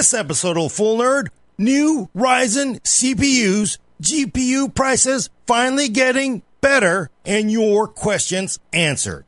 this episode of Full Nerd, new Ryzen CPUs, GPU prices finally getting better, and your questions answered.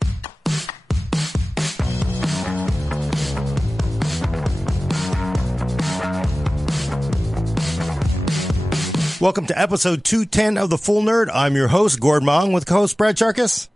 Welcome to episode 210 of The Full Nerd. I'm your host, Gordon Ung, with co-host Brad Chacos.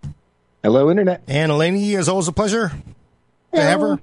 Hello, Internet. And Elaney, as always, a pleasure to have her.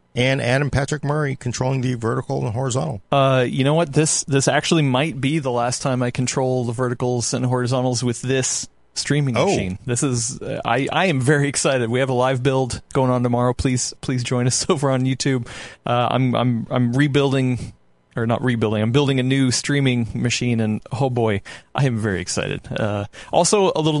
And Adam Patrick Murray controlling the vertical and horizontal. Uh, you know what? This this actually might be the last time I control the verticals and horizontals with this streaming Oh. machine. This is uh, I I am very excited. We have a live build going on tomorrow. Please please join us over on YouTube. Uh, I'm I'm I'm rebuilding or not rebuilding. I'm building a new streaming machine, and oh boy, I am very excited. Uh, also, a little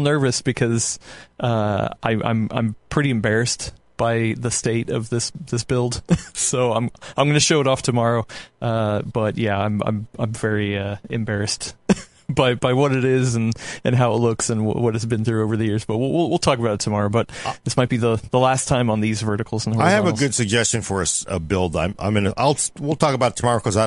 nervous because uh, I, I'm I'm pretty embarrassed by the state of this this build. so I'm I'm going to show it off tomorrow. Uh, but yeah, I'm I'm I'm very uh, embarrassed. By, by what it is and, and how it looks and what it's been through over the years, but we'll, we'll talk about it tomorrow. But this might be the, the last time on these verticals and I have a good suggestion for a build. I'm, I'm gonna. I'll. We'll talk about it tomorrow because I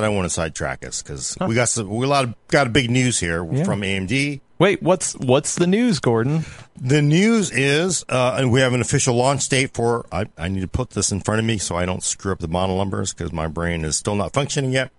don't want to sidetrack us because we got some. We a lot of, got a big news here Yeah. from AMD. Wait, what's what's the news, Gordon? The news is, uh, and we have an official launch date for. I, I need to put this in front of me so I don't screw up the model numbers because my brain is still not functioning yet.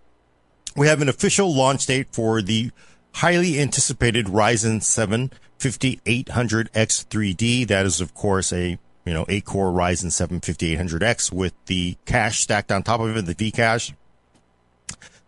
We have an official launch date for the highly anticipated Ryzen 7 5800X3D. That is, of course, a you know eight core Ryzen 7 5800X with the cache stacked on top of it, the V cache.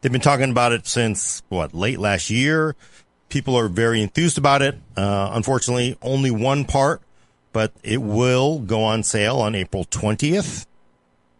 They've been talking about it since what late last year. People are very enthused about it. Uh, unfortunately, only one part, but it will go on sale on April 20th.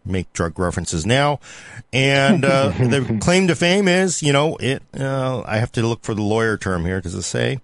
Make drug references now, and uh, the claim to fame is, you know, it. Uh, I have to look for the lawyer term here. Does it say?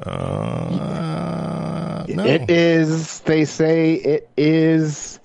Uh, no. It is, they say, it is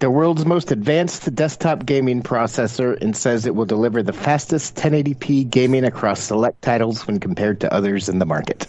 the world's most advanced desktop gaming processor and says it will deliver the fastest 1080p gaming across select titles when compared to others in the market.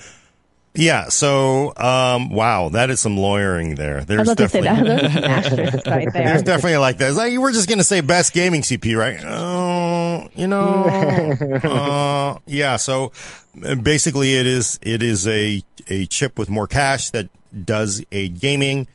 Yeah. So, um, wow, that is some lawyering there. There's was about to say definitely. that. That's an right There's there. definitely like that. It's like we're just gonna say best gaming CPU, right? Oh, you know, uh, yeah. So uh, basically, it is it is a a chip with more cache that does a gaming.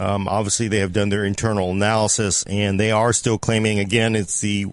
Um, obviously, they have done their internal analysis, and they are still claiming again it's the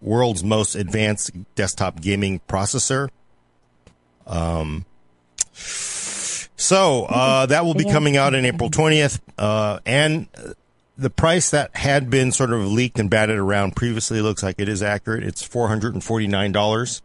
world's most advanced desktop gaming processor. Um. So uh, that will be coming out in April 20th, uh, and the price that had been sort of leaked and batted around previously looks like it is accurate. It's four hundred and forty nine dollars.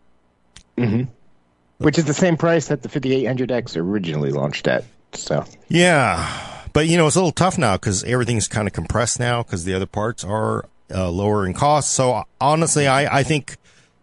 Which is the same price that the 5800X originally launched at. So, Yeah, but you know it's a little tough now because everything's kind of compressed now because the other parts are uh, lower in cost. So honestly, I I think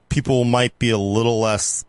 people might be a little less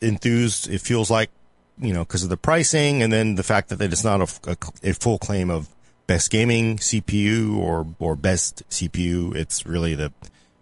enthused. It feels like you know because of the pricing and then the fact that it's not a, a, a full claim of best gaming CPU or or best CPU. It's really the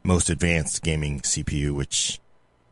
most advanced gaming CPU, which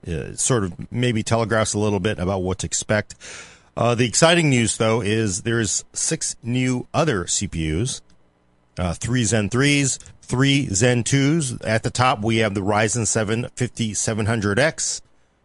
uh, sort of maybe telegraphs a little bit about what to expect. Uh, the exciting news, though, is there's six new other CPUs, uh, three Zen 3s, three Zen 2s. At the top, we have the Ryzen 7 5700X.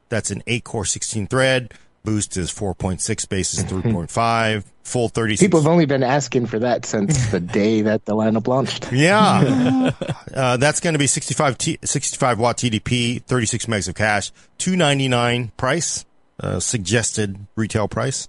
That's an 8 core 16 thread. Boost is 4.6, base is 3.5, full 36. people have only been asking for that since the day that the lineup launched. Yeah. uh, that's going to be 65, T- 65 watt TDP, 36 megs of cache, 299 price, uh, suggested retail price.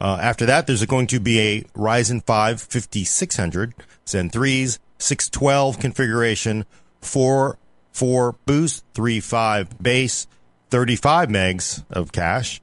Uh, after that, there's going to be a Ryzen 5 5600 Zen 3s, 612 configuration, 4 4 boost, 3 5 base, 35 megs of cache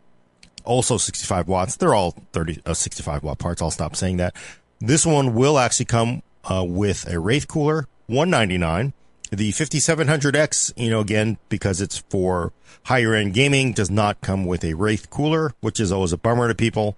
also 65 watts. They're all 30, uh, 65 watt parts. I'll stop saying that. This one will actually come uh, with a Wraith cooler, 199. The 5700X, you know, again, because it's for higher end gaming, does not come with a Wraith cooler, which is always a bummer to people.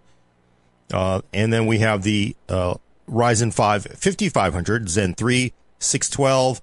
Uh, and then we have the uh, Ryzen 5 5500 Zen 3 612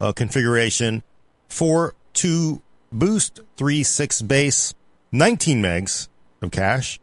uh, configuration, 4 2 boost, 3 6 base, 19 megs of cache.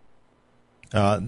Uh,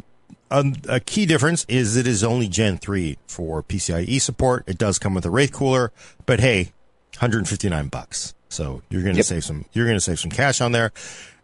a, a key difference is it is only Gen 3 for PCIe support. It does come with a Wraith cooler, but hey, 159 bucks. So you're going to Yep. save some. You're going to save some cash on there,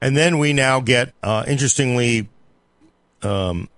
and then we now get uh, interestingly, um,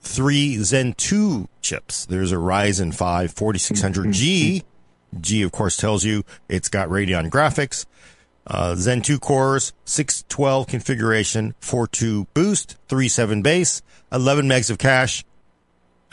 three Zen two chips. There's a Ryzen 5 4600G. G of course tells you it's got Radeon graphics. Uh, Zen 2 cores, 612 configuration, 4.2 boost, 3.7 base, 11 megs of cache.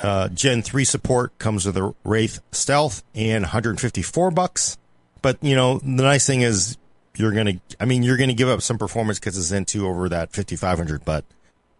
Uh, Gen 3 support comes with a Wraith Stealth and 154 bucks. But, you know, the nice thing is you're going to, I mean, you're going to give up some performance because it's Zen 2 over that 5500, but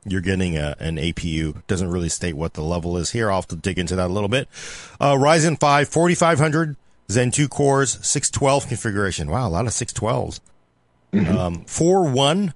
you're getting a, an APU. Doesn't really state what the level is here. I'll have to dig into that a little bit. Uh, Ryzen 5 4500, Zen 2 cores, 612 configuration. Wow, a lot of 612s. Um, 4 1,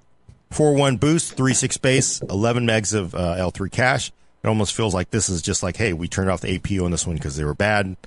4 1 boost, 3 6 base, 11 megs of uh, L3 cache. It almost feels like this is just like, hey, we turned off the APU on this one because they were bad.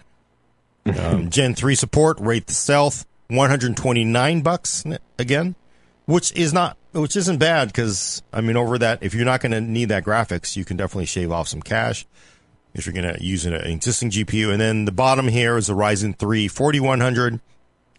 Um, Gen 3 support, Wraith Stealth, 129 bucks again, which is not, which isn't bad because, I mean, over that, if you're not going to need that graphics, you can definitely shave off some cash if you're going to use an existing GPU. And then the bottom here is a Ryzen 3 4100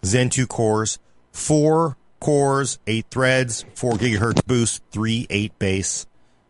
Zen 2 cores, four cores, eight threads, four gigahertz boost, three, eight base,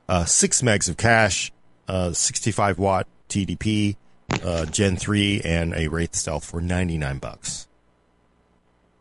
uh, six megs of cache, uh, 65 watt TDP, uh, Gen 3 and a Wraith Stealth for 99 bucks.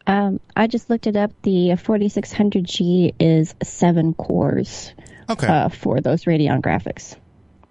Um, I just looked it up. The 4600G is seven cores Okay. uh, for those Radeon graphics.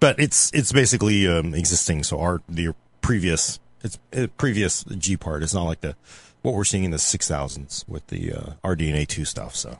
But it's, it's basically, um, existing. So our, the previous, it's uh, previous G part. It's not like the, what we're seeing in the 6000s with the, uh, RDNA 2 stuff. So.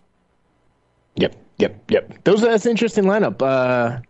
Yep, yep, yep. Those that's an interesting lineup. Uh,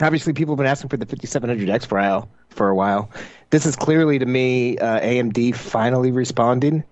obviously, people have been asking for the 5700X for a while. For a while, this is clearly to me uh, AMD finally responding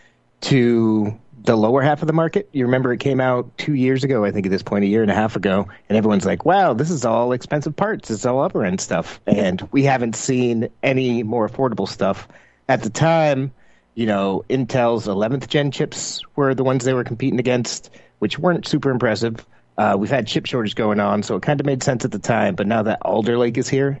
to the lower half of the market. You remember it came out two years ago, I think at this point, a year and a half ago, and everyone's like, "Wow, this is all expensive parts. It's all upper end stuff," and we haven't seen any more affordable stuff. At the time, you know, Intel's 11th gen chips were the ones they were competing against, which weren't super impressive. Uh, we've had chip shortage going on, so it kind of made sense at the time. But now that Alder Lake is here,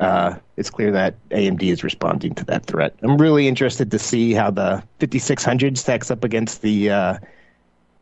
uh, it's clear that AMD is responding to that threat. I'm really interested to see how the 5600 stacks up against the uh,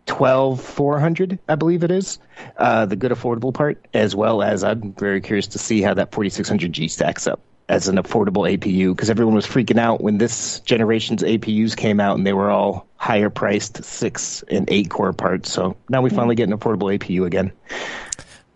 12400, I believe it is, uh, the good affordable part, as well as I'm very curious to see how that 4600G stacks up as an affordable APU because everyone was freaking out when this generation's APUs came out and they were all higher priced six and eight core parts. So now we finally get an affordable APU again.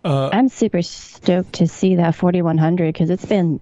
Uh, I'm super stoked to see that 4100 because it's been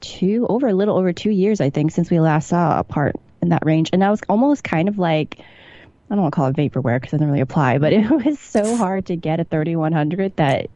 two over a little over two years I think since we last saw a part in that range, and that was almost kind of like I don't want to call it vaporware because it doesn't really apply, but it was so hard to get a 3100 that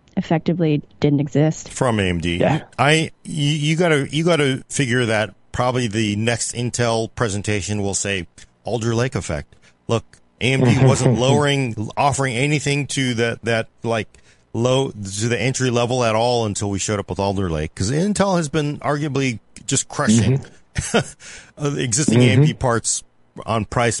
effectively didn't exist. from AMD. Yeah. I you, you gotta you gotta figure that probably the next Intel presentation will say Alder Lake effect. Look, AMD wasn't lowering offering anything to that that like low to the entry level at all until we showed up with Alder Lake because Intel has been arguably just crushing the existing AMD parts on price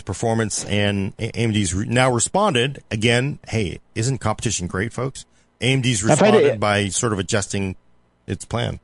performance and AMD's re- now responded again. Hey, isn't competition great, folks? AMD's responded by sort of adjusting its plan.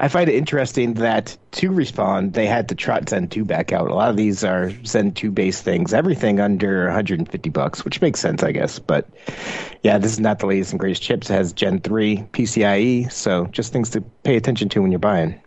I find it interesting that to respond, they had to trot Zen 2 back out. A lot of these are Zen 2 based things, everything under 150 bucks, which makes sense, I guess. But yeah, this is not the latest and greatest chips. It has Gen 3 PCIe, so just things to pay attention to when you're buying.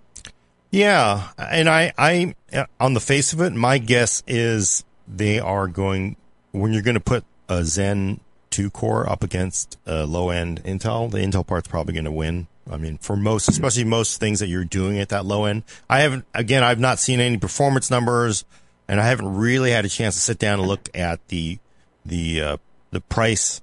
Yeah, and I, I, on the face of it, my guess is they are going when you're going to put a Zen two core up against a low end Intel. The Intel part's probably going to win. I mean, for most, especially most things that you're doing at that low end. I haven't, again, I've not seen any performance numbers, and I haven't really had a chance to sit down and look at the the uh, the price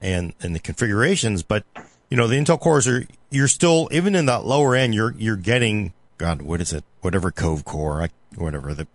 and and the configurations. But you know, the Intel cores are you're still even in that lower end. You're you're getting God, what is it? Whatever Cove core, I, whatever the.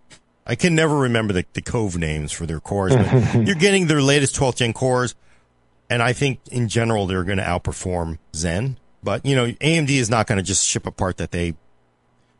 I can never remember the, the Cove names for their cores, but you're getting their latest 12th gen cores, and I think in general they're going to outperform Zen. But you know, AMD is not going to just ship a part that they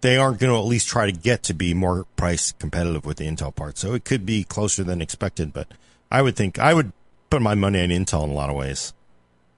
they aren't going to at least try to get to be more price competitive with the Intel part. So it could be closer than expected, but I would think I would put my money on Intel in a lot of ways.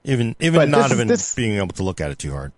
Even even But not this is- even this- being able to look at it too hard.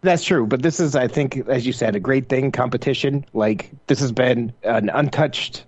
That's true, but this is, I think, as you said, a great thing. Competition, like this has been an untouched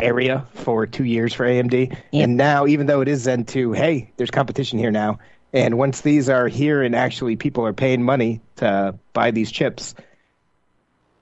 area for two years for AMD. Yep. And now, even though it is Zen 2, hey, there's competition here now. And once these are here and actually people are paying money to buy these chips,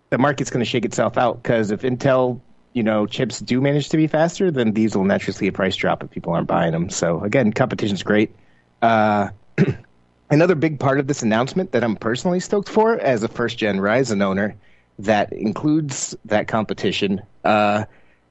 the market's going to shake itself out because if Intel, you know, chips do manage to be faster, then these will naturally see a price drop if people aren't buying them. So again, competition's great. Uh, another big part of this announcement that I'm personally stoked for as a first gen Ryzen owner that includes that competition uh,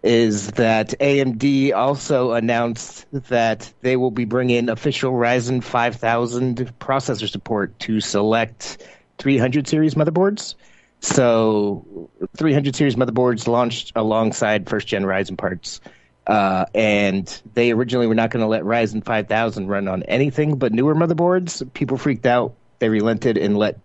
is that AMD also announced that they will be bringing official Ryzen 5000 processor support to select 300 series motherboards. So 300 series motherboards launched alongside first gen Ryzen parts. Uh, and they originally were not going to let Ryzen 5000 run on anything but newer motherboards. People freaked out. They relented and let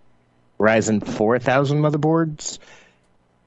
Ryzen 4000 motherboards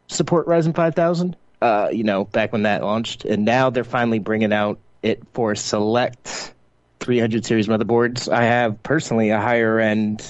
support Ryzen 5000. Uh, you know, back when that launched, and now they're finally bringing out it for select 300 series motherboards. I have personally a higher end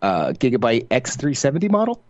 uh, Gigabyte X370 model.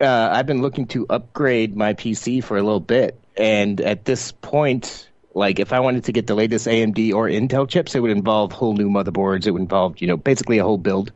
Uh, I've been looking to upgrade my PC for a little bit, and at this point, like if I wanted to get the latest AMD or Intel chips, it would involve whole new motherboards. It would involve, you know, basically a whole build.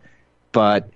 But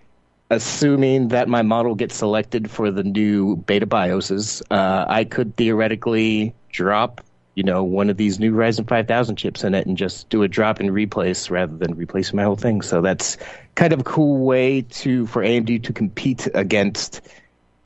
assuming that my model gets selected for the new beta BIOSes, uh, I could theoretically drop, you know, one of these new Ryzen 5000 chips in it and just do a drop and replace rather than replacing my whole thing. So that's kind of a cool way to for AMD to compete against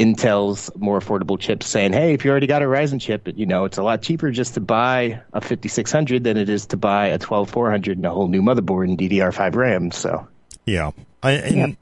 Intel's more affordable chips, saying, "Hey, if you already got a Ryzen chip, you know it's a lot cheaper just to buy a 5600 than it is to buy a 12400 and a whole new motherboard and DDR5 RAM." So Yeah. I, and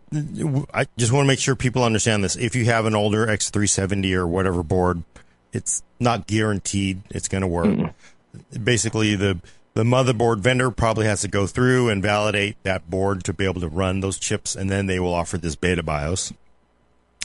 I just want to make sure people understand this. If you have an older X370 or whatever board, it's not guaranteed it's going to work. Basically, the the motherboard vendor probably has to go through and validate that board to be able to run those chips, and then they will offer this beta BIOS.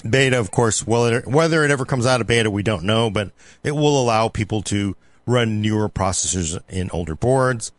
Beta, of course, well, it, whether it ever comes out of beta, we don't know, but it will allow people to run newer processors in older boards.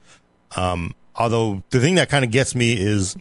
Um, although the thing that kind of gets me is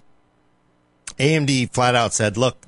AMD flat out said, look,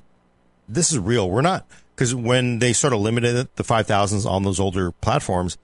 this is real. We're not, because when they sort of limited the 5000s on those older platforms,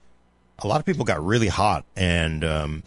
a lot of people got really hot. And um,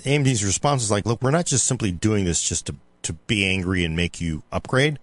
AMD's response is like, look, we're not just simply doing this just to, to be angry and make you upgrade.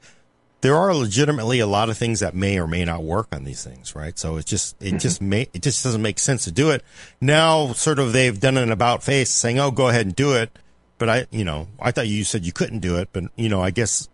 There are legitimately a lot of things that may or may not work on these things, right? So it just, it just may, it just doesn't make sense to do it. Now, sort of, they've done an about face saying, oh, go ahead and do it. But I, you know, I thought you said you couldn't do it, but you know, I guess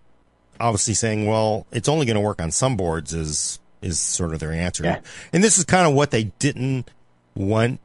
obviously saying, well, it's only going to work on some boards is is sort of their answer. Yeah. And this is kind of what they didn't want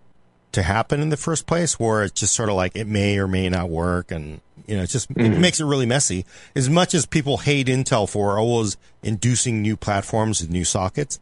to happen in the first place, where it's just sort of like it may or may not work, and you know, it just it mm-hmm. makes it really messy. As much as people hate Intel for always inducing new platforms and new sockets,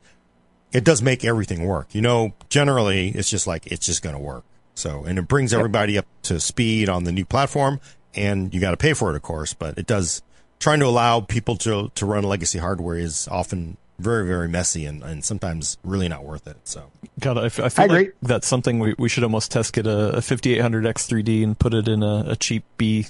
it does make everything work. You know, generally it's just like it's just going to work. So, and it brings everybody up to speed on the new platform, and you got to pay for it, of course. But it does trying to allow people to to run legacy hardware is often very very messy and, and sometimes really not worth it. So, God, I, f- I feel I agree. like that's something we, we should almost test get a, a 5800 X3D and put it in a, a cheap B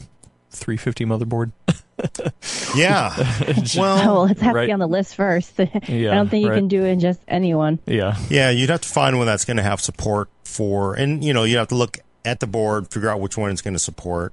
350 motherboard. yeah. Oh, well, well, it's have to be on the list first. I don't think you right. can do it in just anyone. yeah. yeah, you'd have to find one that's going to have support for, and you know, you have to look at the board, figure out which one it's going to support.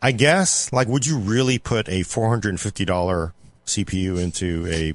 I guess, like, would you really put a four hundred and fifty dollar CPU into a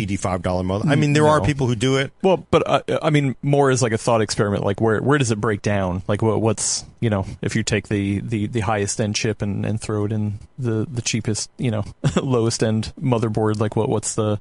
eighty five dollar mother? I mean, there are people who do it. Well, but uh, I mean, more as like a thought experiment. Like, where where does it break down? Like, what what's you know, if you take the the, the highest end chip and, and throw it in the the cheapest, you know, lowest end motherboard. Like, what what's the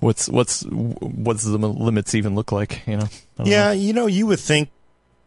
what's what's what's the limits even look like? You know? Yeah, know. you know, you would think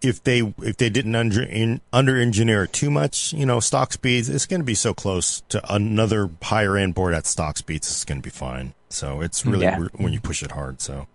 if they if they didn't under in, under engineer it too much, you know, stock speeds, it's going to be so close to another higher end board at stock speeds, it's going to be fine. So it's really Yeah. re- when you push it hard. So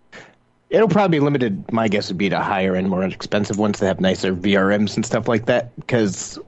It'll probably be limited. My guess would be to higher end, more expensive ones that have nicer VRMs and stuff like that. Because,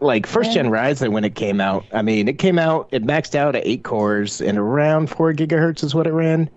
like first gen Ryzen, when it came out, I mean, it came out, it maxed out at eight cores and around four gigahertz is what it ran.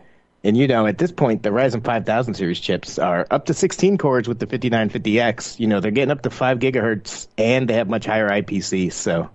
And you know, at this point, the Ryzen 5000 series chips are up to 16 cores with the 5950X. You know, they're getting up to five gigahertz, and they have much higher IPC. So,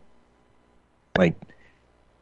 like,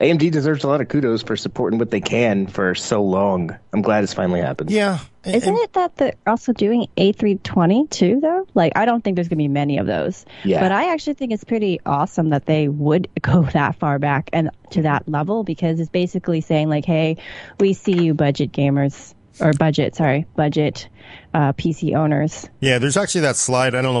AMD deserves a lot of kudos for supporting what they can for so long. I'm glad it's finally happened. Yeah. Isn't it that they're also doing A320 too, though? Like, I don't think there's going to be many of those. Yeah. But I actually think it's pretty awesome that they would go that far back and to that level because it's basically saying, like, hey, we see you budget gamers, or budget, sorry, budget uh, PC owners. Yeah, there's actually that slide. I don't know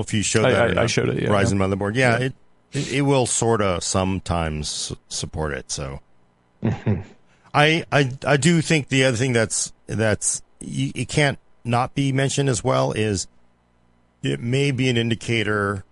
if you showed I- that. I- I showed it, yeah. Ryzen motherboard. Yeah, it, it it will sort of sometimes support it. So, I I I do think the other thing that's that's you, it can't not be mentioned as well is it may be an indicator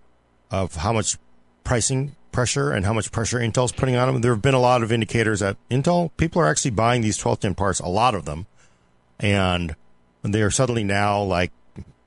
of how much pricing pressure and how much pressure Intel's putting on them. There have been a lot of indicators that Intel people are actually buying these 12 gen parts, a lot of them, and they are suddenly now like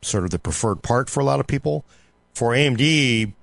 sort of the preferred part for a lot of people. For AMD,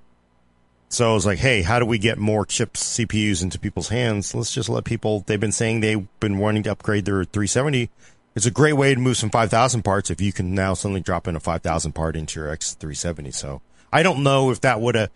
so it's like, hey, how do we get more chips, CPUs into people's hands? Let's just let people. They've been saying they've been wanting to upgrade their 370. It's a great way to move some 5,000 parts if you can now suddenly drop in a 5,000 part into your X370. So I don't know if that would have.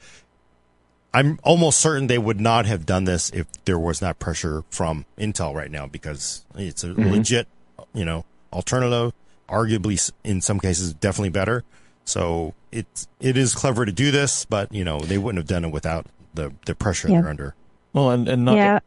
I'm almost certain they would not have done this if there was not pressure from Intel right now because it's a mm-hmm. legit, you know, alternative. Arguably, in some cases, definitely better. So it's it is clever to do this, but you know they wouldn't have done it without the the pressure Yeah. they're under. Well, and, and not yeah.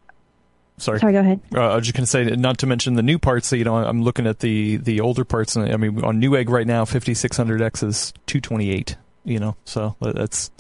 sorry. Sorry, go ahead. Uh, I was just going to say, not to mention the new parts. So, you know, I'm looking at the the older parts, and I mean, on Newegg right now, 5600X is 228. You know, so that's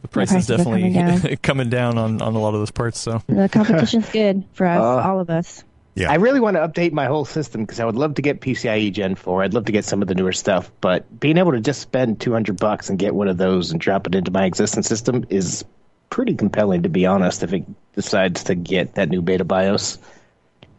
the price is prices are definitely coming coming down on on a lot of those parts. So, The competition's good for us, Uh, all of us. Yeah. I really want to update my whole system because I would love to get PCIe Gen 4. I'd love to get some of the newer stuff, but being able to just spend 200 bucks and get one of those and drop it into my existing system is pretty compelling, to be honest, if it decides to get that new beta BIOS.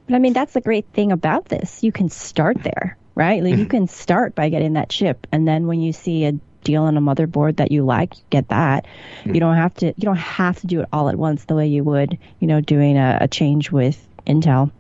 But I mean, that's the great thing about this. You can start there, right? Like, you mm-hmm. can start by getting that chip, and then when you see a deal on a motherboard that you like, you get that. Mm-hmm. You don't have to. You don't have to do it all at once the way you would, you know, doing a, a change with Intel.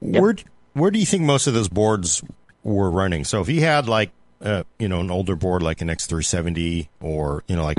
Where where do you think most of those boards were running? So if you had like uh, you know an older board like an X370 or you know like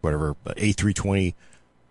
whatever A320,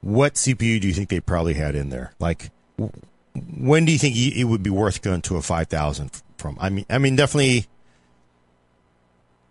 what CPU do you think they probably had in there? Like when do you think it would be worth going to a 5000 from? I mean I mean definitely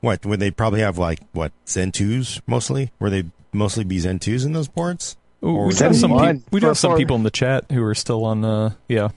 what would they probably have like what Zen 2s mostly? Were they mostly be Zen 2s in those boards? Ooh, we do have some one? peop- we do have some people in the chat who are still on, uh, yeah,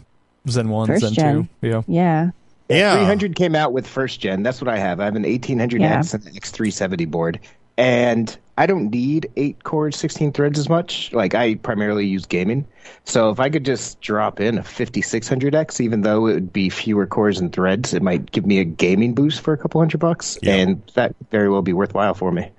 Zen one, First Zen gen. two, yeah. Yeah. Yeah. 300 came out with first gen. That's what I have. I have an 1800X Yeah. and an X370 board. And I don't need eight cores, 16 threads as much. Like, I primarily use gaming. So if I could just drop in a 5600X, even though it would be fewer cores and threads, it might give me a gaming boost for a couple hundred bucks. Yeah. And that very well be worthwhile for me.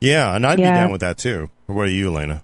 Yeah, and I'd be down with that too. What are you, Alaina?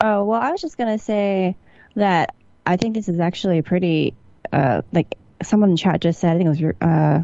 Oh well, I was just gonna say that I think this is actually a pretty uh, like someone in chat just said. I think it was uh,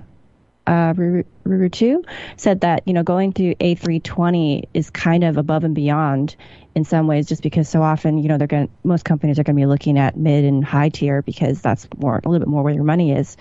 uh, Ruru two said that you know going through A320 is kind of above and beyond in some ways, just because so often you know they're going to most companies are going to be looking at mid and high tier because that's more a little bit more where your money is.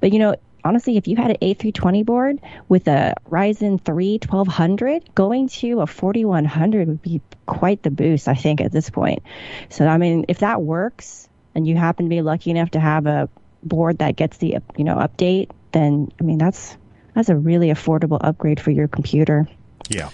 But you know. Honestly, if you had an A320 board with a Ryzen 3 1200, going to a 4100 would be quite the boost, I think, at this point. So, I mean, if that works and you happen to be lucky enough to have a board that gets the, you know, update, then, I mean, that's that's a really affordable upgrade for your computer. Yeah.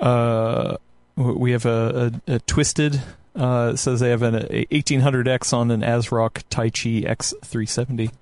Uh, we have a, a, a twisted. Uh, it says they have an 1800X on an ASRock Taichi X370.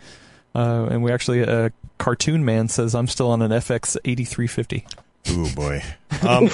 Uh, and we actually, a cartoon man says, I'm still on an FX 8350. Oh, boy. Um,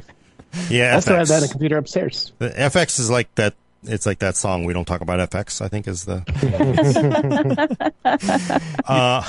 yeah, I also have that in a computer upstairs. The FX is like that. It's like that song. We don't talk about FX. I think is the. uh,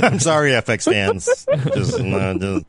I'm sorry, FX fans. Just, uh, just-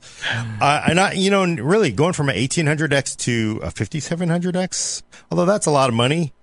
uh, and I, you know, really going from an 1800X to a 5700X, although that's a lot of money,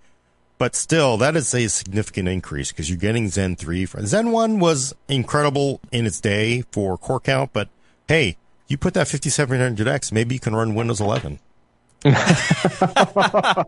but still, that is a significant increase because you're getting Zen 3. Zen 1 was incredible in its day for core count, but hey, you put that 5700X, maybe you can run Windows 11.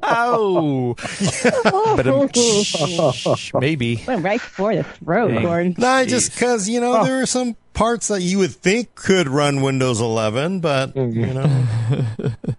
Oh! but um, maybe. Went right for the throat, Dang. Gordon. Not just because you know there are some parts that you would think could run Windows 11, but you know,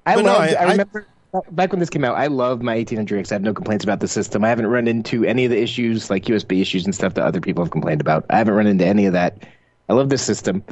I But no, loved, I- I, I- remember back when this came out, I love my 1800X. I have no complaints about the system. I haven't run into any of the issues like USB issues and stuff that other people have complained about. I haven't run into any of that. I love this system.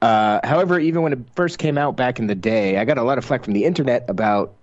Uh, however, even when it first came out back in the day, I got a lot of flack from the internet about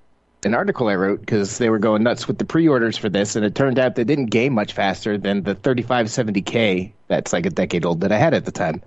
an article I wrote because they were going nuts with the pre-orders for this, and it turned out they didn't game much faster than the 3570K that's like a decade old that I had at the time.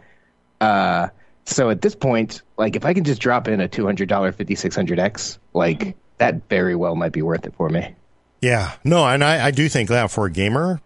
Uh, so at this point, like if I can just drop in a $200 5600X, like that very well might be worth it for me. Yeah, no, and I, I do think that for a gamer,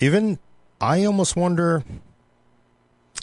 even I almost wonder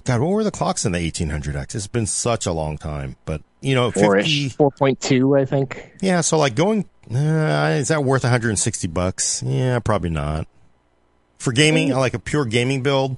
God, what were the clocks in the 1800X? It's been such a long time, but you know, 50, 4.2, I think. Yeah, so like going, uh, is that worth 160 bucks? Yeah, probably not. For gaming, like a pure gaming build,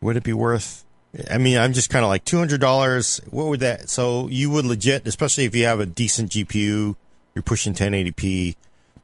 would it be worth? I mean, I'm just kind of like $200. What would that? So you would legit, especially if you have a decent GPU, you're pushing 1080p.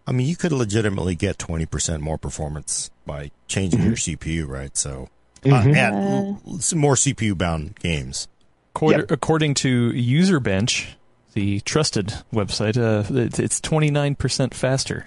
I mean, you could legitimately get 20% more performance by changing mm-hmm. your CPU, right? So mm-hmm. uh, at some more CPU bound games. According, yep. according to Userbench, the trusted website, uh, it's 29% faster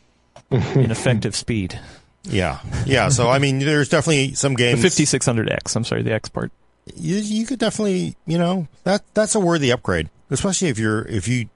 in effective speed. Yeah, yeah. So I mean, there's definitely some games. The 5600X. I'm sorry, the X part. You, you could definitely, you know, that that's a worthy upgrade, especially if you're if you.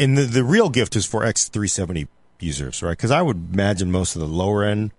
And the the real gift is for X370 users, right? Because I would imagine most of the lower end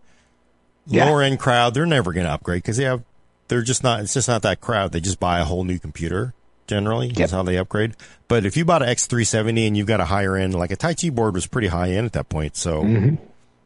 yeah. lower end crowd, they're never going to upgrade because they have, they're just not, it's just not that crowd. They just buy a whole new computer generally. Yep. That's how they upgrade. But if you bought an X370 and you've got a higher end, like a Taichi board was pretty high end at that point. So mm-hmm.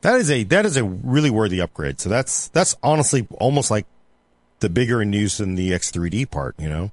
that is a, that is a really worthy upgrade. So that's, that's honestly almost like the bigger in use than the X3D part, you know?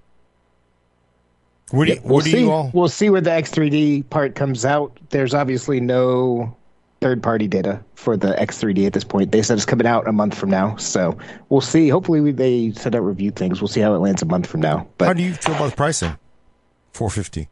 What do you, we'll what do see. you all? We'll see where the X3D part comes out. There's obviously no third party data for the X3D at this point. They said it's coming out a month from now, so we'll see. Hopefully, we, they send out review things. We'll see how it lands a month from now. But how do you feel about the pricing? Four fifty.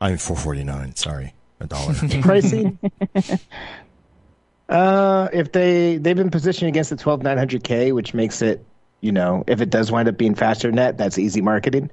I mean four forty nine. Sorry, a dollar. pricing. uh, if they they've been positioned against the twelve nine hundred K, which makes it, you know, if it does wind up being faster net, that's easy marketing.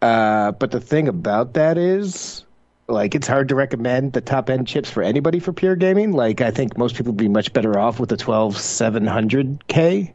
Uh, but the thing about that is like it's hard to recommend the top end chips for anybody for pure gaming. Like I think most people would be much better off with the 12700K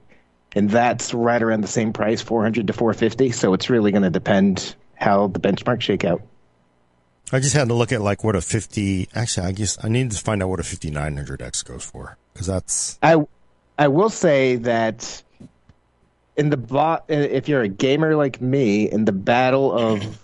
and that's right around the same price, 400 to 450, so it's really going to depend how the benchmarks shake out. I just had to look at like what a 50 actually I guess I need to find out what a 5900X goes for cuz that's I I will say that in the bot if you're a gamer like me in the battle of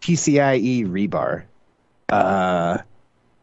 PCIe rebar uh,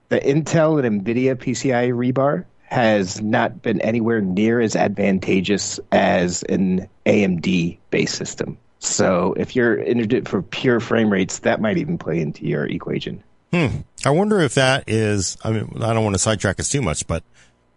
the Intel and NVIDIA PCI rebar has not been anywhere near as advantageous as an AMD based system. So if you're interested for pure frame rates, that might even play into your equation. Hmm. I wonder if that is, I mean, I don't want to sidetrack us too much, but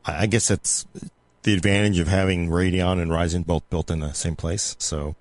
I guess it's the advantage of having Radeon and Ryzen both built in the same place. So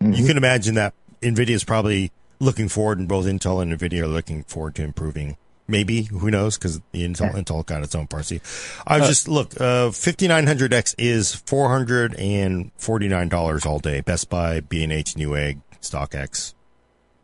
mm-hmm. you can imagine that NVIDIA is probably looking forward, and both Intel and Nvidia are looking forward to improving. Maybe who knows? Because the Intel yeah. Intel got its own party. I uh, just look. Uh, 5900X is four hundred and forty nine dollars all day. Best Buy, B and H, Newegg, StockX.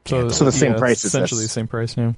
So, so the same yeah, price. Essentially the same price. Yeah,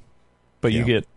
but you get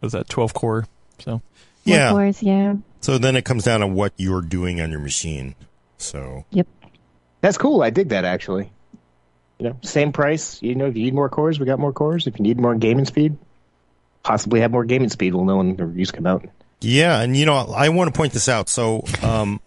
was that twelve core? So yeah, cores, yeah. So then it comes down to what you're doing on your machine. So yep, that's cool. I dig that actually you know, same price. You know, if you need more cores, we got more cores. If you need more gaming speed, possibly have more gaming speed. We'll know when the reviews come out. Yeah, and you know, I want to point this out. So, um,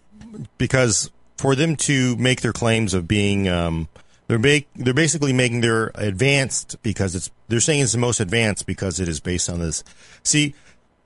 because for them to make their claims of being, um, they're make, they're basically making their advanced because it's they're saying it's the most advanced because it is based on this. See,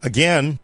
again,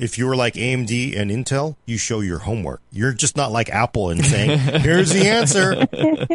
if you're like AMD and Intel, you show your homework. You're just not like Apple and saying, here's the answer.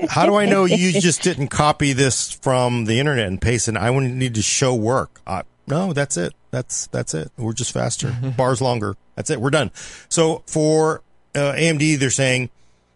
How do I know you just didn't copy this from the internet and paste it? I would need to show work. Uh, no, that's it. That's, that's it. We're just faster. Bars longer. That's it. We're done. So for uh, AMD, they're saying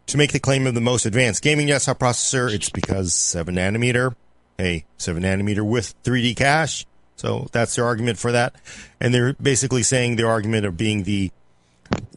to make the claim of the most advanced gaming desktop processor, it's because seven nanometer. Hey, seven nanometer with 3D cache so that's their argument for that. And they're basically saying their argument of being the,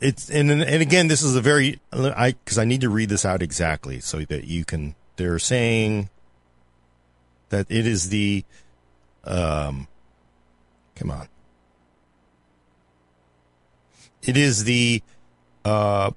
it's, and, and again, this is a very, I, cause I need to read this out exactly so that you can, they're saying that it is the, um, come on. It is the uh,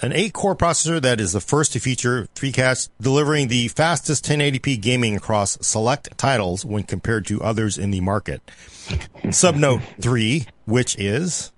an eight core processor that is the first to feature 3CAS, delivering the fastest 1080p gaming across select titles when compared to others in the market. Subnote three, which is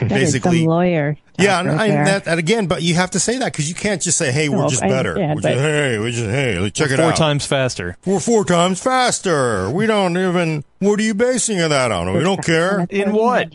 basically lawyer. Yeah, and, I, that, that, again, but you have to say that because you can't just say, "Hey, we're just better." We're just, hey, we're just hey, let's check it four out. Four times faster. We're four times faster. We don't even. What are you basing that on? We don't care. In what?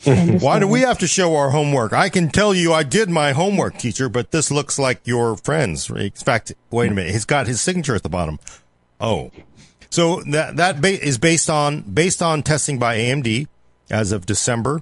Why do we have to show our homework? I can tell you I did my homework, teacher, but this looks like your friend's. In fact, wait a minute. He's got his signature at the bottom. Oh. So that, that ba- is based on, based on testing by AMD as of December.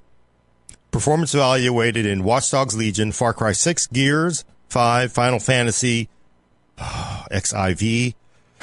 Performance evaluated in Watch Dogs Legion, Far Cry 6, Gears 5, Final Fantasy, XIV,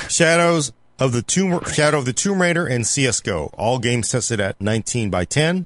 Shadows of the Tomb, Shadow of the Tomb Raider, and CSGO. All games tested at 19 by 10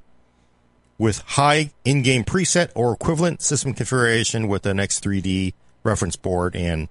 with high in-game preset or equivalent system configuration with an X3D reference board and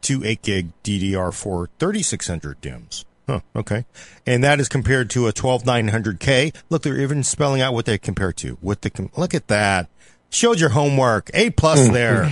two 8 gig DDR4 3600 DIMMs. Huh, okay. And that is compared to a 12900K. Look, they're even spelling out what they compare to. What the, look at that. Showed your homework. A plus there.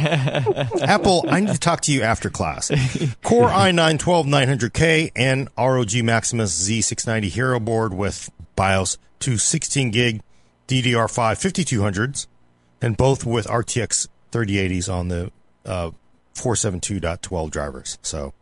Apple, I need to talk to you after class. Core i9 12900K and ROG Maximus Z690 Hero board with BIOS to 16 gig DDR5 5200s, and both with RTX 3080s on the uh, 472.12 drivers. So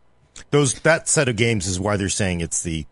those that set of games is why they're saying it's the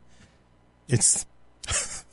it's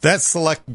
that select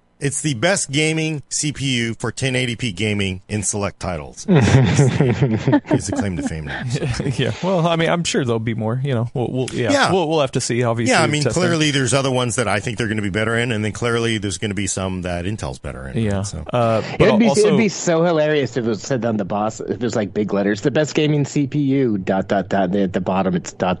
it's the best gaming CPU for 1080p gaming in select titles. Is the claim to fame now. So. Yeah. Well, I mean, I'm sure there'll be more. You know, we'll, we'll yeah, yeah. We'll, we'll have to see. Obviously. Yeah. I mean, clearly there's other ones that I think they're going to be better in, and then clearly there's going to be some that Intel's better in. Yeah. So. Uh, it'd be also, it'd be so hilarious if it was said on the boss if it was like big letters, the best gaming CPU dot dot dot. At the bottom, it's dot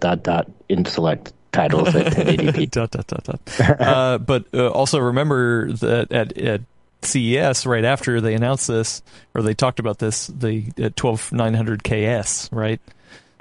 dot dot in select titles at 1080p. dot, dot, dot, dot. uh, but uh, also remember that at, at CES right after they announced this or they talked about this, the uh, 12900KS, right?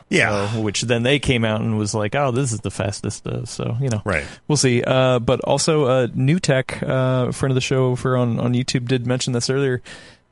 Yeah. So, which then they came out and was like, oh, this is the fastest. Uh, so, you know, right. we'll see. Uh, but also, uh, New Tech, uh, friend of the show for on, on YouTube, did mention this earlier.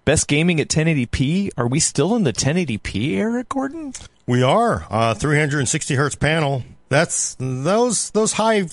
Best gaming at 1080p. Are we still in the 1080p era, Gordon? We are. Uh, 360 hertz panel. That's those those high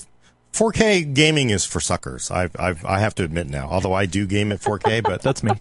4K gaming is for suckers. I've, I've, I have to admit now, although I do game at 4K, but that's me.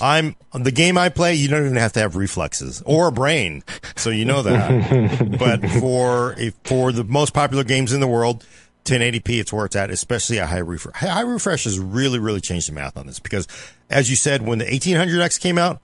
I'm the game I play. You don't even have to have reflexes or a brain, so you know that. but for for the most popular games in the world, 1080p, it's where it's at, especially a high refresh. High refresh has really, really changed the math on this because, as you said, when the 1800X came out,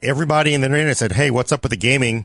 everybody in the internet said, "Hey, what's up with the gaming?"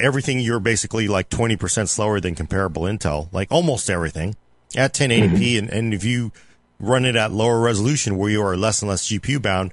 Everything you're basically like 20% slower than comparable Intel, like almost everything at 1080p, mm-hmm. and, and if you run it at lower resolution where you are less and less GPU bound,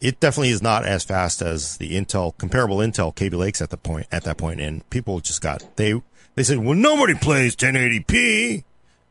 it definitely is not as fast as the Intel comparable Intel Kaby Lakes at the point at that point. And people just got they they said, well, nobody plays 1080p.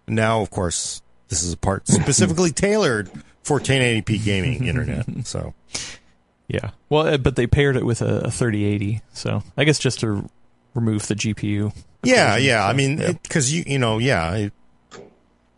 Now, of course, this is a part specifically tailored for 1080p gaming internet. So, yeah. Well, uh, but they paired it with a, a 3080, so I guess just to remove the GPU. Yeah, yeah. So, I mean, because yeah. you you know, yeah, it,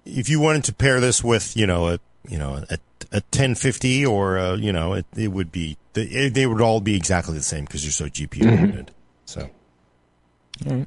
if you wanted to pair this with, you know, a you know a, a 1050 or a, you know, it, it would be they, they would all be exactly the same because you're so GPU mm-hmm. limited. So,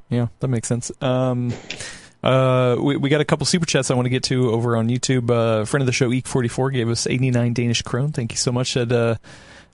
yeah, that makes sense. Um, uh, we, we got a couple super chats I want to get to over on YouTube. Uh, friend of the show, Eek44, gave us 89 Danish krone. Thank you so much. Said, uh,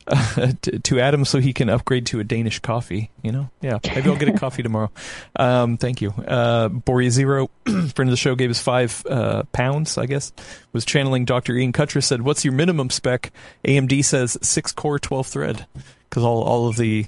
to Adam so he can upgrade to a Danish coffee. You know, yeah, maybe I'll get a coffee tomorrow. Um, thank you. Uh, Boria Zero, friend of the show, gave us five uh, pounds. I guess was channeling Dr. Ian Cutress. Said, "What's your minimum spec?" AMD says six core, twelve thread, because all all of the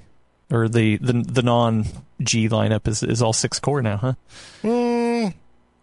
or the the, the non G lineup is is all six core now, huh? Mm,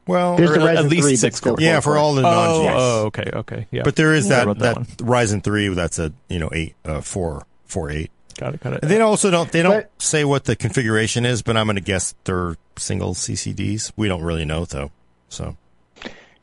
well, There's the at least 3, six core. Yeah, for all the non oh, oh, okay, okay, yeah. But there is that that, that Ryzen three that's a you know eight uh, four four eight. Got it, got it. They also don't they don't but, say what the configuration is, but I'm going to guess they're single CCDs. We don't really know though, so.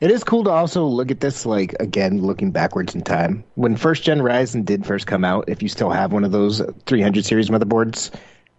It is cool to also look at this, like, again, looking backwards in time. When first gen Ryzen did first come out, if you still have one of those 300 series motherboards,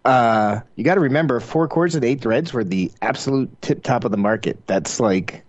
Uh, you got to remember, four cores and eight threads were the absolute tip top of the market. That's like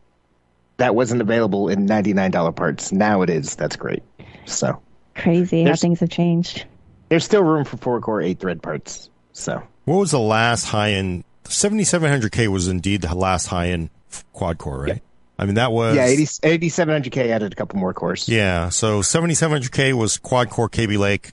that wasn't available in ninety nine dollar parts. Now it is. That's great. So crazy how things have changed. There's still room for four core eight thread parts. So what was the last high end? Seventy seven hundred K was indeed the last high end quad core, right? I mean, that was yeah, 80, 8700K added a couple more cores. Yeah, so 7700K was quad core Kaby Lake,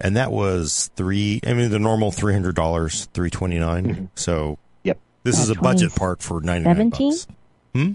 and that was three. I mean, the normal three hundred dollars, three twenty nine. Mm-hmm. So yep, this is a budget part for ninety nine bucks. Hmm.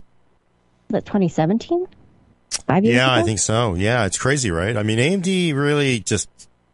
That 2017. Five years. Yeah, ago? I think so. Yeah, it's crazy, right? I mean, AMD really just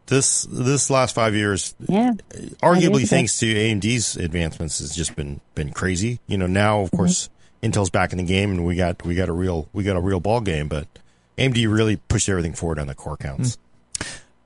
this this last five years, yeah, arguably thanks to AMD's advancements, has just been been crazy. You know, now of mm-hmm. course Intel's back in the game, and we got we got a real we got a real ball game. But AMD really pushed everything forward on the core counts. Mm.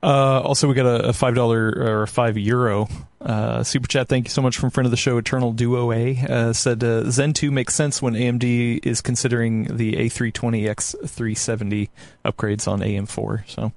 Uh, also, we got a, a five dollar or five euro uh, super chat. Thank you so much from friend of the show, Eternal Duo A. Uh, said uh, Zen two makes sense when AMD is considering the A320X 370 upgrades on AM4. So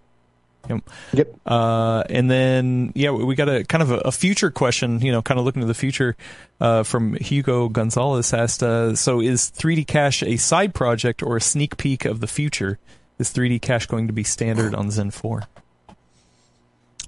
Yep. Yep. Uh, and then, yeah, we got a kind of a, a, future question, you know, kind of looking to the future, uh, from Hugo Gonzalez asked, uh, so is 3D Cache a side project or a sneak peek of the future? Is 3D Cache going to be standard on Zen 4?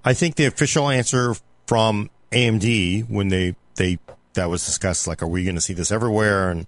I think the official answer from AMD when they, they, that was discussed, like, are we going to see this everywhere? And,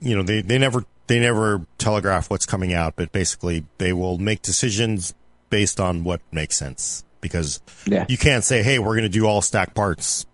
you know, they, they never, they never telegraph what's coming out, but basically they will make decisions based on what makes sense because yeah. you can't say, "Hey, we're going to do all stack parts."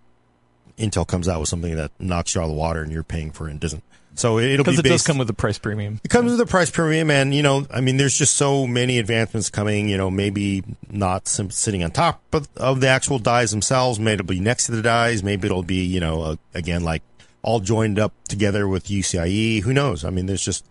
Intel comes out with something that knocks you out of the water, and you're paying for it and doesn't. So it'll be because be it does come with a price premium. It comes with a price premium, and you know, I mean, there's just so many advancements coming. You know, maybe not sitting on top of the actual dies themselves. Maybe it'll be next to the dies. Maybe it'll be you know, uh, again like all joined up together with UCIe. Who knows? I mean, there's just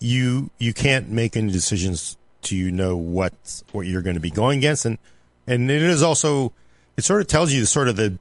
you you can't make any decisions to you know what what you're going to be going against, and and it is also it sort of tells you sort of the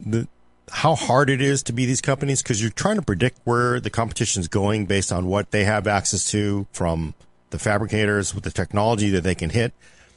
the how hard it is to be these companies because you're trying to predict where the competition is going based on what they have access to from the fabricators with the technology that they can hit.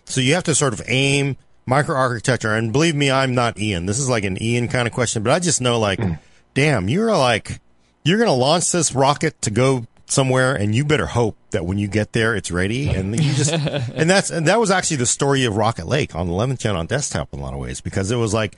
So you have to sort of aim microarchitecture. And believe me, I'm not Ian. This is like an Ian kind of question, but I just know like, mm. damn, you're like, you're going to launch this rocket to go somewhere and you better hope that when you get there, it's ready. And you just, and that's, and that was actually the story of Rocket Lake on 11th gen on desktop in a lot of ways because it was like,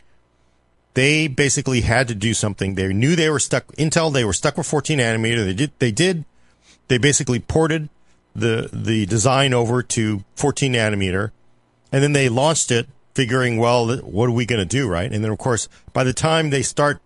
they basically had to do something. They knew they were stuck, Intel, they were stuck with 14 nanometer. They did, they did, they basically ported the, the design over to 14 nanometer and then they launched it figuring, well, what are we going to do? Right. And then of course, by the time they start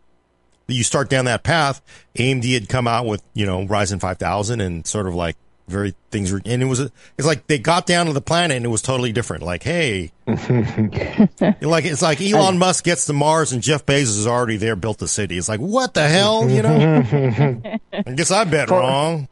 you start down that path, AMD had come out with, you know, Ryzen 5000 and sort of like very things were, and it was, it's like they got down to the planet and it was totally different. Like, hey, like, it's like Elon Musk gets to Mars and Jeff Bezos is already there, built the city. It's like, what the hell, you know? I guess I bet for, wrong.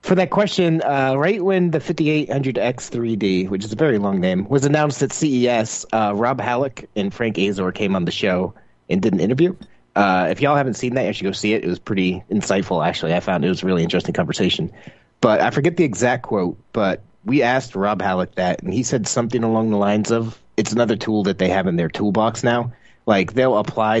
For that question, uh, right when the 5800X 3D, which is a very long name, was announced at CES, uh, Rob Hallock and Frank Azor came on the show and did an interview. Uh, if y'all haven't seen that, you should go see it. It was pretty insightful, actually. I found it was a really interesting conversation. But I forget the exact quote, but we asked Rob Hallock that, and he said something along the lines of, "It's another tool that they have in their toolbox now. Like they'll apply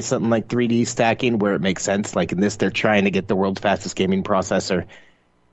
something like 3D stacking where it makes sense. Like in this, they're trying to get the world's fastest gaming processor.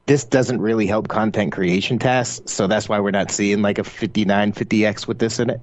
This doesn't really help content creation tasks, so that's why we're not seeing like a 5950X with this in it.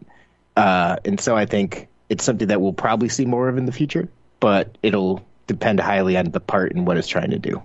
Uh, and so I think it's something that we'll probably see more of in the future but it'll depend highly on the part and what it's trying to do.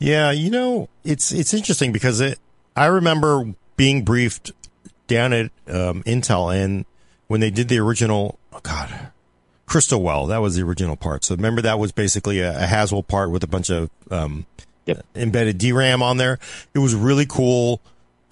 Yeah, you know, it's it's interesting because it. I remember being briefed down at um, Intel, and when they did the original, oh God, Crystal Well, that was the original part. So remember that was basically a, a Haswell part with a bunch of um, yep. embedded DRAM on there. It was really cool.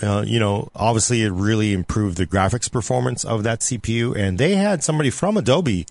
Uh, you know, obviously it really improved the graphics performance of that CPU, and they had somebody from Adobe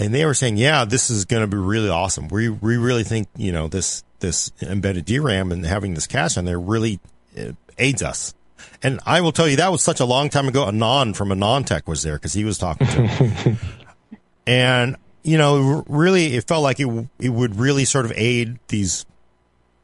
and they were saying, yeah, this is going to be really awesome. We we really think you know this this embedded DRAM and having this cache on there really uh, aids us. And I will tell you that was such a long time ago. Anand from AnandTech was there because he was talking to. Me, and you know, really, it felt like it it would really sort of aid these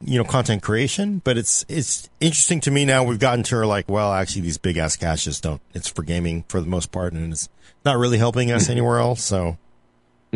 you know, content creation, but it's, it's interesting to me now. We've gotten to like, well, actually these big ass caches don't, it's for gaming for the most part and it's not really helping us anywhere else. So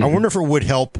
mm-hmm. I wonder if it would help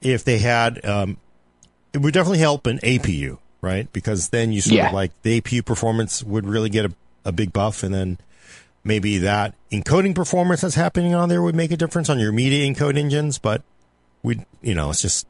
if they had, um, it would definitely help an APU, right? Because then you sort yeah. of like the APU performance would really get a, a big buff and then maybe that encoding performance that's happening on there would make a difference on your media encode engines, but we, you know, it's just,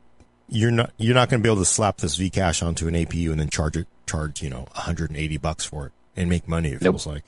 you're not, you're not going to be able to slap this Vcache onto an APU and then charge it, charge, you know, 180 bucks for it and make money. It feels like,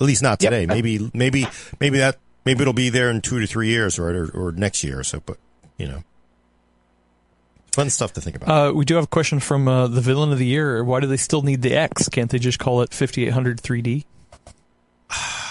at least not today. Yep. Maybe, maybe, maybe that, maybe it'll be there in two to three years or, or, or next year or so, but you know, fun stuff to think about. Uh, we do have a question from uh, the villain of the year. Why do they still need the X? Can't they just call it 5800 3D?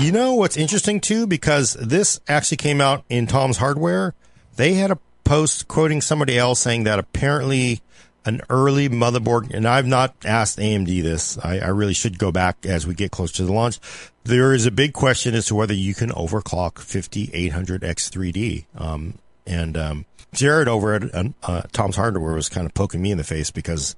You know what's interesting too, because this actually came out in Tom's Hardware. They had a post quoting somebody else saying that apparently an early motherboard, and I've not asked AMD this. I, I, really should go back as we get close to the launch. There is a big question as to whether you can overclock 5800X3D. Um, and, um, Jared over at uh, uh, Tom's Hardware was kind of poking me in the face because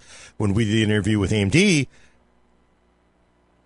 when we did the interview with AMD,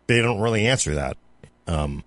they don't really answer that. Um,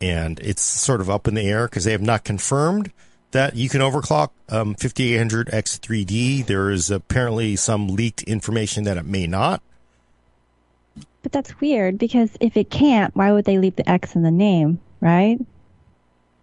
and it's sort of up in the air because they have not confirmed that you can overclock um, 5800X3D. There is apparently some leaked information that it may not. But that's weird because if it can't, why would they leave the X in the name, right?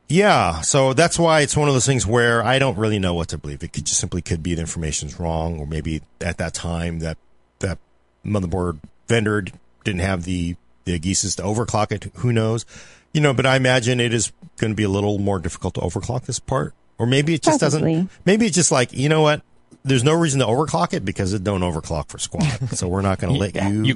Yeah, so that's why it's one of those things where I don't really know what to believe. It could just simply could be the information's wrong, or maybe at that time that that motherboard vendor didn't have the the geeses to overclock it. Who knows? You know, but I imagine it is going to be a little more difficult to overclock this part. Or maybe it just Possibly. doesn't, maybe it's just like, you know what? There's no reason to overclock it because it don't overclock for squad. So we're not going to let you. You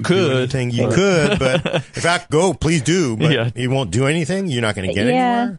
could. anything. You could, but in fact, go, please do. But yeah. you won't do anything. You're not going to get yeah. anywhere.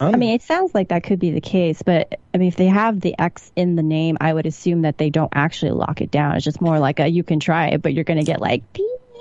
I mean, it sounds like that could be the case, but I mean, if they have the X in the name, I would assume that they don't actually lock it down. It's just more like a you can try it, but you're going to get like.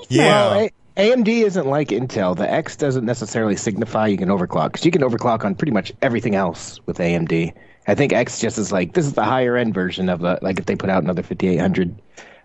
Yeah. Well, AMD isn't like Intel. The X doesn't necessarily signify you can overclock because you can overclock on pretty much everything else with AMD. I think X just is like this is the higher end version of the like if they put out another 5800.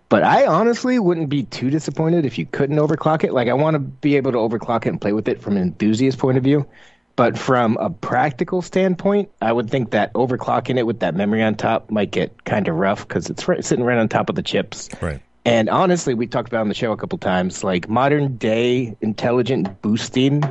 But I honestly wouldn't be too disappointed if you couldn't overclock it. Like I want to be able to overclock it and play with it from an enthusiast point of view. But from a practical standpoint, I would think that overclocking it with that memory on top might get kind of rough because it's right, sitting right on top of the chips. Right. And honestly, we talked about on the show a couple times, like modern day intelligent boosting,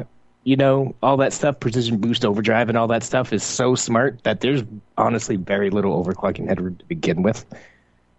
you know, all that stuff, precision boost overdrive and all that stuff is so smart that there's honestly very little overclocking headroom to begin with.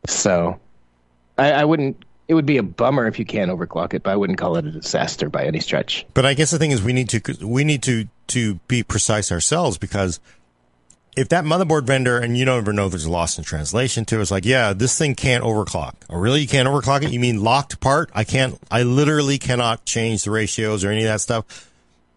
So I, I wouldn't it would be a bummer if you can't overclock it, but I wouldn't call it a disaster by any stretch. But I guess the thing is we need to we need to to be precise ourselves because if that motherboard vendor and you don't ever know there's a loss in translation to it's like, yeah, this thing can't overclock. Oh, really? You can't overclock it? You mean locked part? I can't, I literally cannot change the ratios or any of that stuff.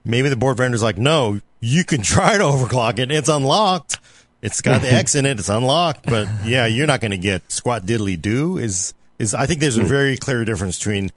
Maybe the board vendor's like, no, you can try to overclock it. It's unlocked. It's got the X in it. It's unlocked. But yeah, you're not going to get squat diddly do is, is I think there's a hmm. very clear difference between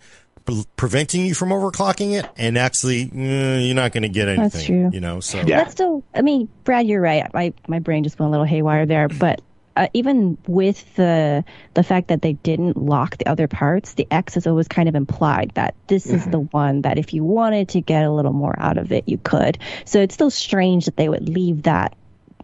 preventing you from overclocking it, and actually mm, you're not going to get anything. That's true. You know, so yeah. That's still. I mean, Brad, you're right. My my brain just went a little haywire there, but. Uh, even with the the fact that they didn't lock the other parts, the X is always kind of implied that this mm-hmm. is the one that if you wanted to get a little more out of it, you could. So it's still strange that they would leave that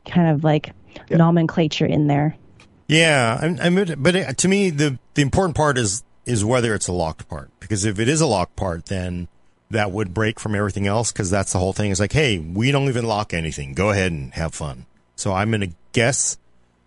kind of like yep. nomenclature in there. Yeah, I, I mean, but to me, the the important part is is whether it's a locked part. Because if it is a locked part, then that would break from everything else. Because that's the whole thing. It's like, hey, we don't even lock anything. Go ahead and have fun. So I'm gonna guess.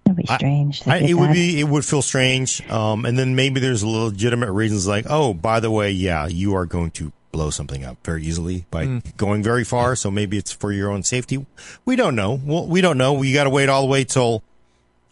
It'd be strange. I, I, it would be. It would feel strange. Um, and then maybe there's legitimate reasons like, oh, by the way, yeah, you are going to blow something up very easily by mm. going very far. So maybe it's for your own safety. We don't know. Well, we don't know. We got to wait all the way till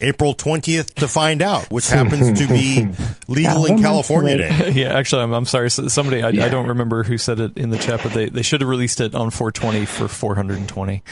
April 20th to find out, which happens to be legal in California today. yeah, actually, I'm, I'm sorry. Somebody, I, yeah. I, don't remember who said it in the chat, but they, they should have released it on 420 for 420.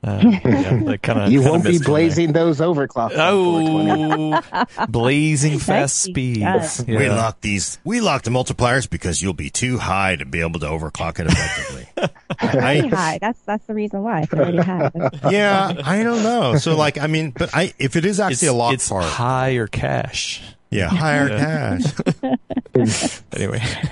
Uh, yeah, kind of. You won't be blazing those overclocks. Oh, blazing fast speeds. Yeah. We lock these. We lock the multipliers because you'll be too high to be able to overclock it effectively. I, high. That's that's the reason why it's already high. yeah, I don't know. So like, I mean, but I if it is actually it's, a lock it's part, high or cache. Yeah, higher cash. anyway,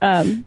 Um,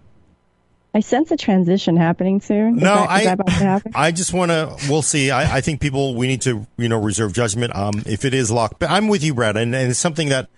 I sense a transition happening soon. Is No, that- is I- that about to happen? I just want to. We'll see. I, I think people we need to you know reserve judgment. Um, if it is locked, but I'm with you, Brad, and, and it's something that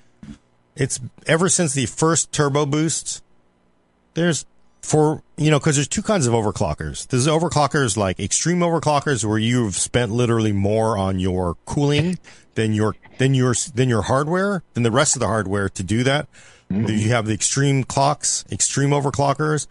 it's ever since the first turbo boost. There's for you know because there's two kinds of overclockers. There's overclockers like extreme overclockers where you've spent literally more on your cooling than your than your than your hardware than the rest of the hardware to do that. You have the extreme clocks, extreme overclockers,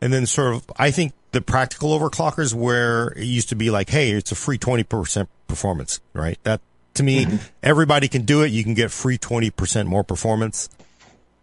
and then sort of I think the practical overclockers where it used to be like, hey, it's a free twenty percent performance, right? That to me, mm-hmm. everybody can do it. You can get free twenty percent more performance.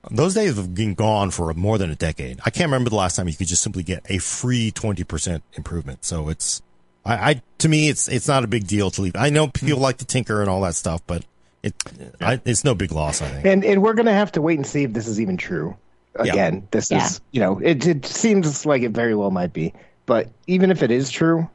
Those days have been gone for more than a decade. I can't remember the last time you could just simply get a free twenty percent improvement. So it's, I, I to me, it's it's not a big deal to leave. I know mm-hmm. people like to tinker and all that stuff, but it, I, it's no big loss. I think. And and we're gonna have to wait and see if this is even true. Yeah. Again, this Yeah. is you know it it seems like it very well might be, but even if it is true,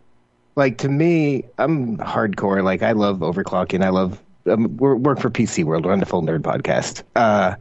like to me, I'm hardcore. Like I love overclocking. I love um, we work for PC World. We're on the Full Nerd Podcast. Uh,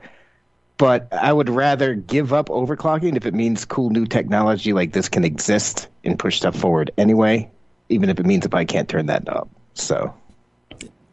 but I would rather give up overclocking if it means cool new technology like this can exist and push stuff forward anyway, even if it means if I can't turn that knob. So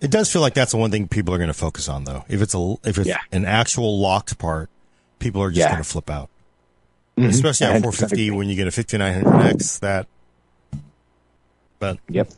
It does feel like that's the one thing people are going to focus on, though. If it's a if it's Yeah. an actual locked part, people are just Yeah. going to flip out. Mhm. Especially at 450 when you get a 5900X. That, but Yep.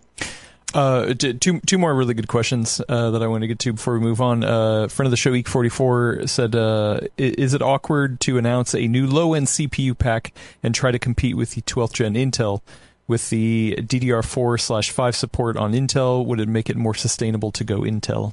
Uh, two two more really good questions uh, that I want to get to before we move on. Uh, friend of the show, Eek forty four said, uh, "Is it awkward to announce a new low end CPU pack and try to compete with the 12th gen Intel with the DDR4 slash five support on Intel? Would it make it more sustainable to go Intel?"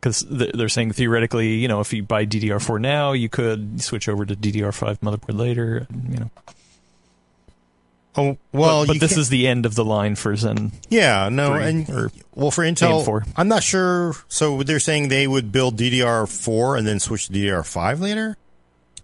Because they're saying theoretically, you know, if you buy DDR4 now, you could switch over to DDR5 motherboard later. You know, oh well, but, but this can't- is the end of the line for Zen. yeah no three and or well for Intel, four. I'm not sure. So they're saying they would build DDR4 and then switch to DDR5 later.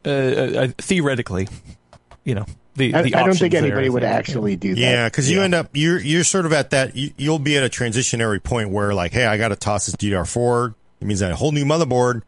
uh, uh, theoretically, you know, the, I, the I don't think anybody I would think. actually do that. Yeah, because you end up you're you're sort of at that you, you'll be at a transitionary point where like, hey, I got to toss this DDR4. It means a whole new motherboard.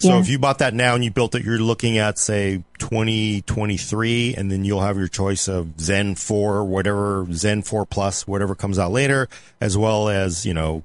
So Yeah. if you bought that now and you built it, you're looking at say 2023, and then you'll have your choice of Zen 4, whatever Zen 4 Plus, whatever comes out later, as well as you know.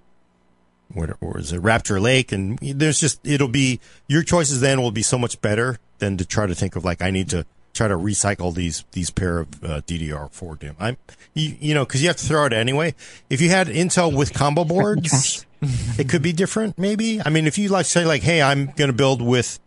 What or is it Raptor Lake? And there's just it'll be your choices then will be so much better than to try to think of like I need to try to recycle these these pair of uh, DDR4 DIMM. I'm you, you know because you have to throw it anyway. If you had Intel with combo boards, it could be different. Maybe I mean if you like say like hey I'm going to build with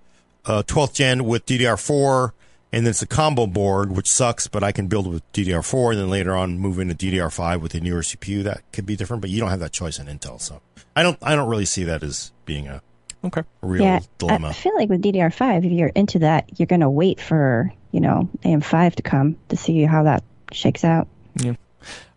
uh, 12th gen with DDR4 and then it's a combo board which sucks, but I can build with DDR4 and then later on move into DDR5 with a newer CPU. That could be different, but you don't have that choice in Intel. So I don't I don't really see that as being a Okay. real yeah, dilemma. I feel like with DDR5, if you're into that, you're going to wait for, you know, AM5 to come to see how that shakes out.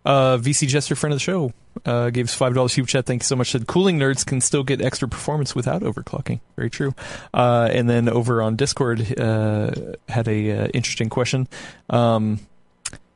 Uh, VC Jester, friend of the show, uh, gave us five dollars super chat. Thank you so much. Said cooling nerds can still get extra performance without overclocking. Very true. Uh, and then over on Discord, uh, had a uh, interesting question. Um,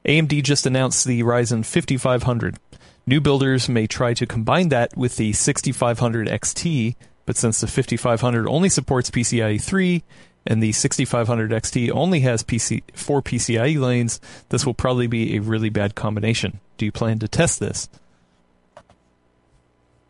AMD just announced the Ryzen 5500. New builders may try to combine that with the 6500 XT, but since the 5500 only supports PCIe 3 and the 6500 XT only has PC four PCIe lanes, this will probably be a really bad combination. Do you plan to test this?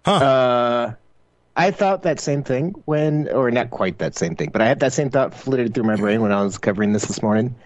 Uh, I thought that same thing when, or not quite that same thing, but I had that same thought flitted through my brain when I was covering this this morning.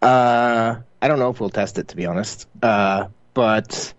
Uh, I don't know if we'll test it to be honest. Uh, but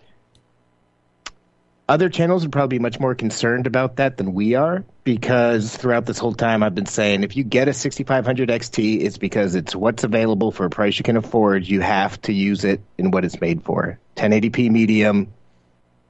other channels would probably be much more concerned about that than we are because throughout this whole time I've been saying if you get a 6500 XT, it's because it's what's available for a price you can afford. You have to use it in what it's made for 1080p medium,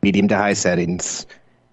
medium to high settings.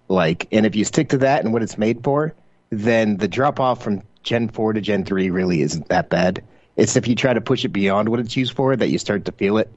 Like, and if you stick to that and what it's made for, then the drop off from Gen 4 to Gen 3 really isn't that bad. It's if you try to push it beyond what it's used for that you start to feel it.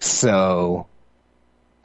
So,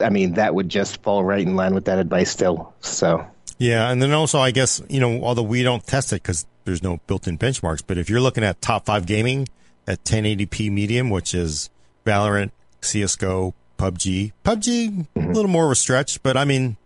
I mean, that would just fall right in line with that advice still. So, Yeah, and then also I guess you know although we don't test it because there's no built-in benchmarks, but if you're looking at top five gaming at 1080p medium, which is Valorant, CS:GO, PUBG, PUBG mm-hmm. a little more of a stretch, but I mean,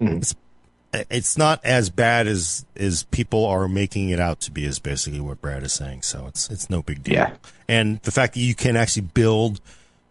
it's it's not as bad as as people are making it out to be. Is basically what Brad is saying. So it's it's no big deal. Yeah. And the fact that you can actually build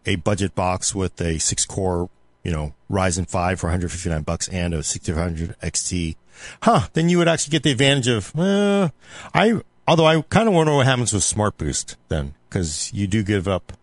a budget box with a six core, you know, Ryzen five for 159 bucks and a 6500 XT, huh? Then you would actually get the advantage of. Uh, I although I kind of wonder what happens with Smart Boost then because you do give up.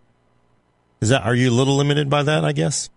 Is that are you a little limited by that? I guess.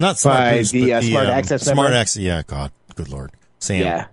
Not smart By boost, the, uh, smart um, access Smart access. Yeah, God, good lord, SAM. Yeah.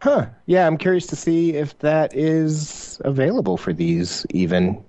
Huh. Yeah, I'm curious to see if that is available for these even.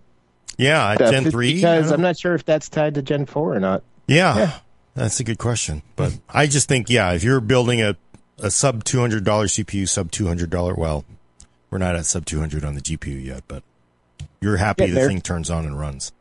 yeah. Uh, Gen three, Because I'm not sure if that's tied to Gen 4 or not. Yeah, Yeah. that's a good question. But I just think, yeah, if you're building a, a sub two hundred dollar CPU, sub two hundred dollar, well, we're not at sub two hundred on the GPU yet, but you're happy Get the there. thing turns on and runs.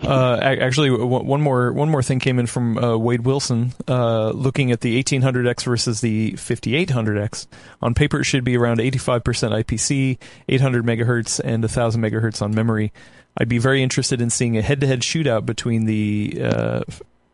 Uh, actually, one more one more thing came in from uh, Wade Wilson, uh, looking at the 1800X versus the 5800X. On paper, it should be around 85% IPC, 800 megahertz, and 1000 megahertz on memory. I'd be very interested in seeing a head-to-head shootout between the uh,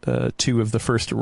uh, two of the first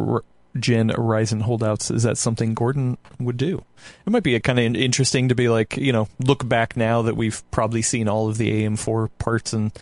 gen Ryzen holdouts. Is that something Gordon would do? It might be kind of interesting to be like, you know, look back now that we've probably seen all of the AM4 parts and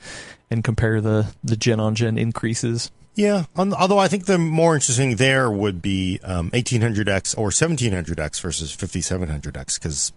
and compare the the gen on gen increases. Yeah, on, although I think the more interesting there would be um, 1800X or 1700X versus 5700X because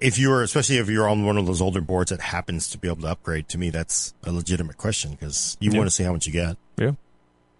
if you're, especially if you're on one of those older boards that happens to be able to upgrade, to me that's a legitimate question because you Yeah. want to see how much you get. Yeah,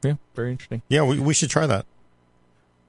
yeah, very interesting. Yeah, we, we should try that.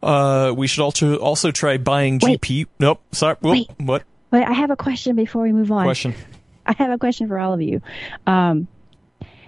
Uh, we should also also try buying Wait. GPU. Nope, sorry. Whoop, Wait. what But I have a question before we move on. question? I have a question for all of you. Um,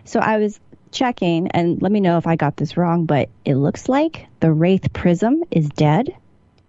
so I was checking, and let me know if I got this wrong, but it looks like the Wraith Prism is dead.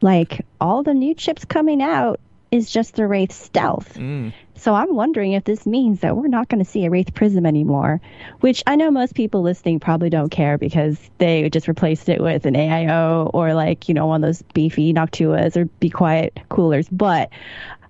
Like all the new chips coming out is just the Wraith Stealth. Mm. So I'm wondering if this means that we're not going to see a Wraith Prism anymore, which I know most people listening probably don't care because they just replaced it with an AIO or like, you know, one of those beefy Noctuas or Be Quiet coolers. But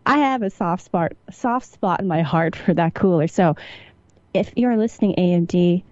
I have a soft spot, soft spot in my heart for that cooler. So if you're listening, AMD,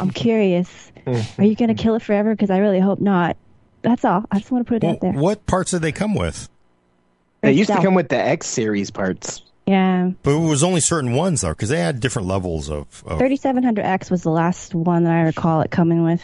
I'm curious, are you going to kill it forever? Because I really hope not. That's all. I just want to put it Well, out there. what parts did they come with? They used to come with the X series parts. Yeah. But it was only certain ones though, because they had different levels of. of 3700X was the last one that I recall it coming with.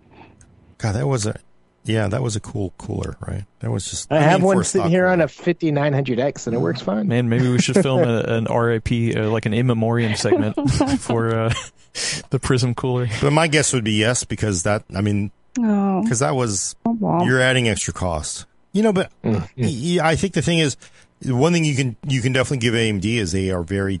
God, that was a, yeah, that was a cool cooler, right? That was just. I have one sitting stock here on a 5900X and it works fine. Man, maybe we should film a, an RIP, uh, like an in memoriam segment for uh, the Prism cooler. But my guess would be yes, because that, I mean, Oh, because that was wow. you're adding extra cost. You know, but yeah, I think the thing is, one thing you can you can definitely give AMD is they are very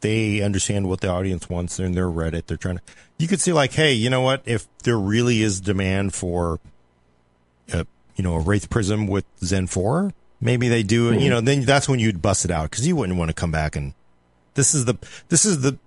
they understand what the audience wants and they're Reddit. They're trying to. You could see like, hey, you know what? If there really is demand for, a, you know, a Wraith Prism with Zen four, maybe they do. it. You mm-hmm. know, then that's when you'd bust it out because you wouldn't want to come back and this is the this is the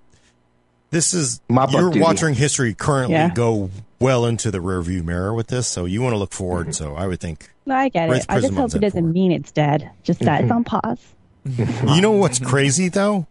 this is Mop you're watching history currently Yeah. go well into the rearview mirror with this, so you want to look forward. Mm-hmm. So I would think. No, I get Wraith it. I just Prism hope it doesn't Z4. mean it's dead. Just that it's on pause. You know what's crazy though?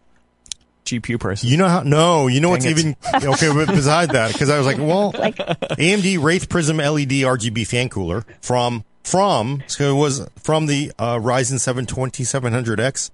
GPU prices. You know how? No, you know what's Dang even okay. But beside that, because I was like, well, AMD Wraith Prism E LED RGB fan cooler from from so it was from the uh, Ryzen 7 2700X,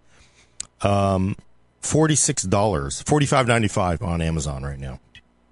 um, forty six dollars, forty five ninety five on Amazon right now.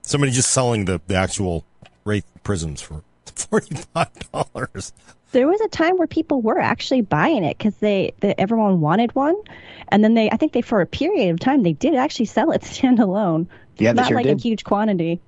Somebody just selling the the actual Wraith Prisms for forty five dollars. There was a time where people were actually buying it because they, they everyone wanted one, and then they I think they for a period of time they did actually sell it standalone. Yeah, not sure like did. in huge quantity.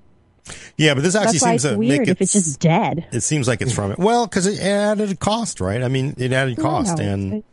Yeah, but this actually That's why seems it's to weird make it. if it's just dead. it seems like it's from it. Well, because it added a cost, right? I mean, it added cost, No, and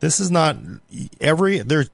this is not every there's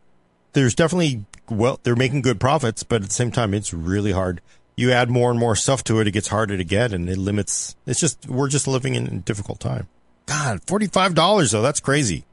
there's definitely well they're making good profits, but at the same time, it's really hard. You add more and more stuff to it, it gets harder to get, and it limits. It's just we're just living in a difficult time. God, forty five dollars though, that's crazy.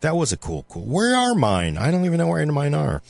That was a cool, cool. Where are mine? I don't even know where any of mine are.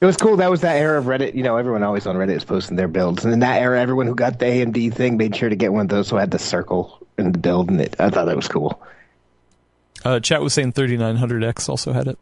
It was cool. That was that era of Reddit. You know, everyone always on Reddit is posting their builds. And in that era, everyone who got the AMD thing made sure to get one of those so I had the circle in the build. And it, I thought that was cool. Uh, chat was saying 3900X also had it.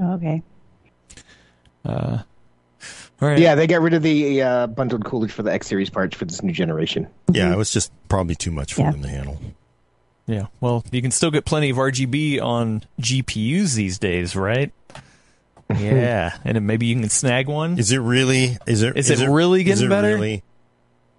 Oh, okay. All right. Yeah, they got rid of the uh, bundled coolers for the X series parts for this new generation. Yeah, it was just probably too much for Yeah. them to handle. Yeah. Well, you can still get plenty of RGB on GPUs these days, right? Yeah, and maybe you can snag one. Is it really? Is it? Is, is it, it, really getting is it better? Really?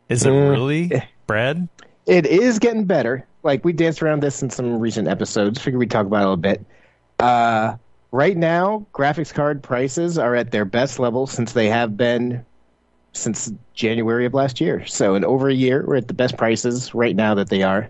Is it mm. really, Brad? It is getting better. Like we danced around this in some recent episodes. Figure we'd talk about it a little bit. Uh, right now, graphics card prices are at their best level since they have been since January of last year. So in over a year, we're at the best prices right now that they are.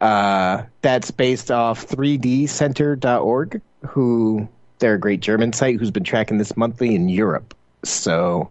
Uh, that's based off 3dcenter.org, who they're a great German site who's been tracking this monthly in Europe. So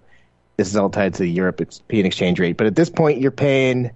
this is all tied to the European exchange rate. But at this point, you're paying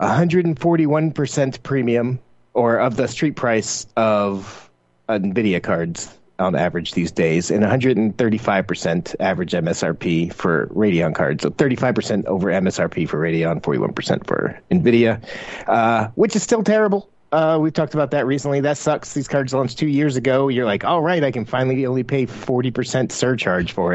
141% premium or of the street price of NVIDIA cards on average these days, and 135% average MSRP for Radeon cards. So 35% over MSRP for Radeon, 41% for NVIDIA, uh, which is still terrible. Uh, we've talked about that recently. That sucks. These cards launched two years ago. You're like, all right, I can finally only pay 40% surcharge for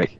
it.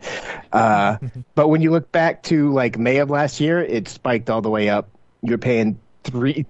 Uh, but when you look back to like May of last year, it spiked all the way up. You're paying three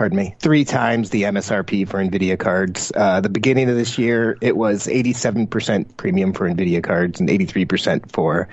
pardon me, three times the MSRP for NVIDIA cards. Uh, the beginning of this year, it was 87% premium for NVIDIA cards and 83% for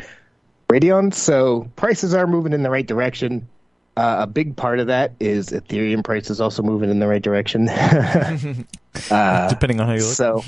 Radeon. So prices are moving in the right direction. Uh, a big part of that is Ethereum prices also moving in the right direction. uh, Depending on how you look. So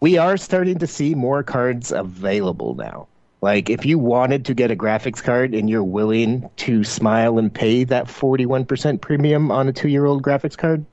we are starting to see more cards available now. Like if you wanted to get a graphics card and you're willing to smile and pay that 41% premium on a 2-year-old graphics card,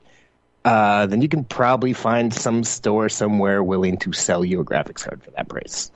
uh, then you can probably find some store somewhere willing to sell you a graphics card for that price.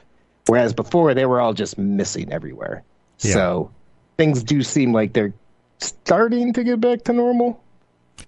Whereas before they were all just missing everywhere. Yeah. So things do seem like they're starting to get back to normal.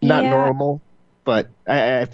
Not yeah. normal, but I, I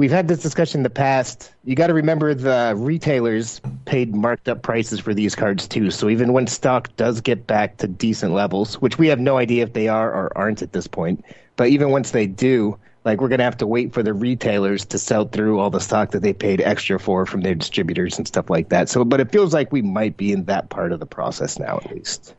we've had this discussion in the past. You got to remember the retailers paid marked up prices for these cards too. So even when stock does get back to decent levels, which we have no idea if they are or aren't at this point, but even once they do, like we're going to have to wait for the retailers to sell through all the stock that they paid extra for from their distributors and stuff like that. So, but it feels like we might be in that part of the process now, at least.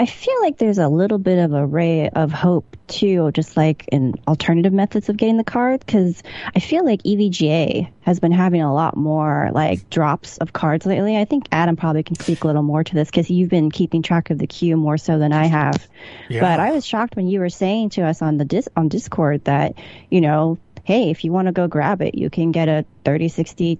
I feel like there's a little bit of a ray of hope too, just like in alternative methods of getting the card, because I feel like EVGA has been having a lot more like drops of cards lately. I think Adam probably can speak a little more to this because you've been keeping track of the queue more so than I have. Yeah. But I was shocked when you were saying to us on the dis- on Discord that you know, hey, if you want to go grab it, you can get a 3060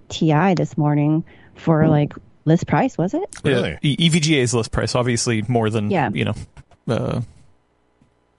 Ti this morning for hmm. like list price, was it? Really? Yeah, EVGA's list price, obviously more than yeah. you know, uh,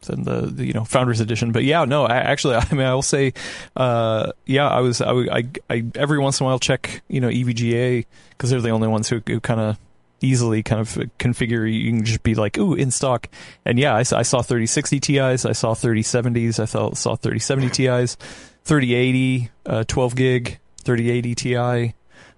than the, the, you know founders edition. But yeah, no, I, actually, I mean, I will say, uh, yeah, I was, I, I, I, every once in a while check you know EVGA because they're the only ones who, who kind of easily kind of configure. You can just be like, ooh, in stock. And yeah, I, I saw 3060 Ti's, I saw 3070s, I saw, saw 3070 Ti's, 3080, uh, 12 gig, 3080 Ti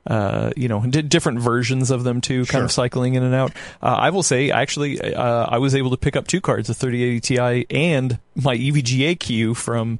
uh, you know, d- different versions of them too, kind sure. of cycling in and out. Uh, I will say, actually, uh, I was able to pick up two cards, a 3080 Ti and my EVGA queue from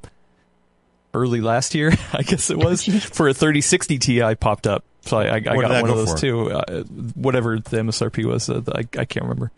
early last year, I guess it was, for a 3060 Ti popped up. So I, I, I got one go of those for? too. Uh, whatever the MSRP was, uh, I, I can't remember.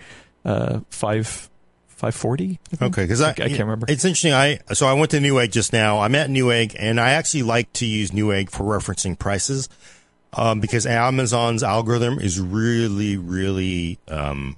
Uh, five. 540 okay because I, I, can't remember it's interesting i so i went to newegg just now i'm at newegg and i actually like to use newegg for referencing prices um, because Amazon's algorithm is really, really, um,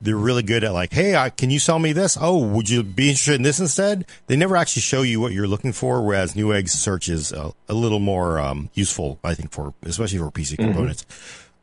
they're really good at like, hey, I, can you sell me this? Oh, would you be interested in this instead? They never actually show you what you're looking for, whereas Newegg's search is a, a little more um, useful, I think, for especially for PC mm-hmm. components.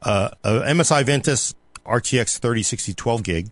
Uh, uh, MSI Ventus RTX 3060 12 gig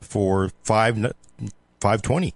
for five 520,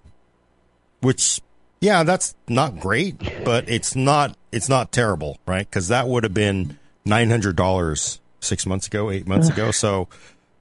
which yeah, that's not great, but it's not it's not terrible, right? Because that would have been nine hundred dollars six months ago, eight months ago. So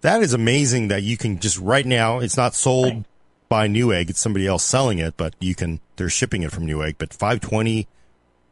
that is amazing that you can just right now. It's not sold by Newegg; it's somebody else selling it, but you can. They're shipping it from Newegg. But five twenty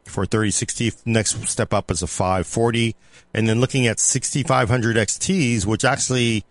for thirty sixty. Next step up is a five forty, and then looking at sixty five hundred XTs, which actually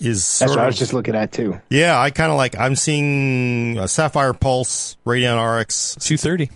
is That's what of, I was just looking at too. Yeah, I kind of like. I'm seeing a Sapphire Pulse Radeon RX 230.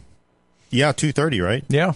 Yeah, 230, right? Yeah.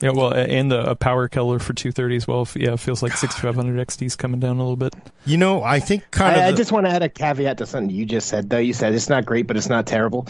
Yeah, well, and the a PowerColor for 230 as well. Yeah, it feels like 6500 XT is coming down a little bit. You know, I think kind I, of. I the- just want to add a caveat to something you just said, though. You said it's not great, but it's not terrible.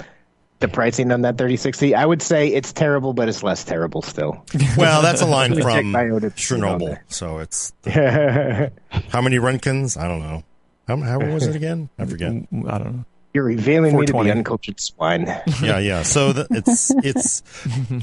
The pricing on that 3060, I would say it's terrible, but it's less terrible still. well, that's a line from my Oda tweet on Chernobyl. So it's You're how many Runkins? I don't know. How, how was it again? I forget. I don't know. You're revealing me to be uncultured swine. yeah, yeah. So the, it's it's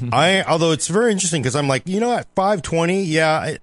I although it's very interesting because I'm like you know at 520, yeah, it,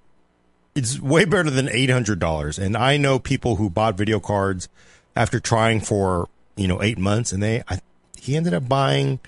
it's way better than eight hundred dollars. And I know people who bought video cards after trying for you know eight months, and they I, he ended up buying.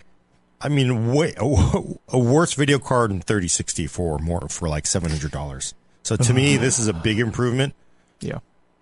I mean, way, a, worse video card in 3060 for more for like seven hundred dollars. So to me, this is a big improvement. Yeah.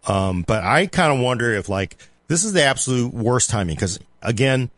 Um, but I kind of wonder if like this is the absolute worst timing because again,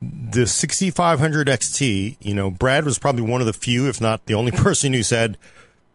the 6500 XT, you know, Brad was probably one of the few, if not the only person who said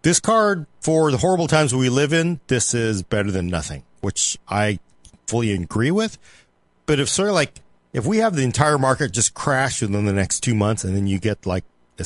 this card for the horrible times we live in, this is better than nothing, which I fully agree with. But if sort of like, if we have the entire market just crash within the next two months and then you get like a,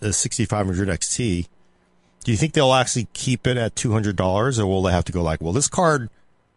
a 6500 XT, do you think they'll actually keep it at two hundred dollars, or will they have to go like, well, this card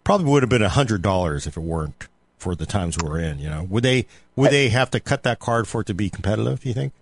probably would have been hundred dollars if it weren't for the times we're in? You know, would they would they have to cut that card for it to be competitive? Do you think?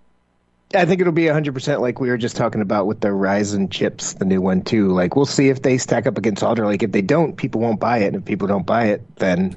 I think it'll be 100% like we were just talking about with the Ryzen chips, the new one too. Like we'll see if they stack up against Alder. Like if they don't, people won't buy it. And if people don't buy it, then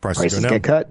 Prices, prices down. get cut.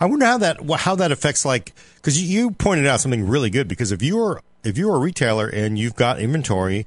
I wonder how that how that affects like because you, you pointed out something really good because if you're if you're a retailer and you've got inventory,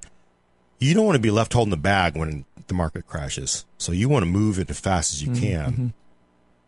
you don't want to be left holding the bag when the market crashes. So you want to move it as fast as you mm-hmm, can. Mm-hmm.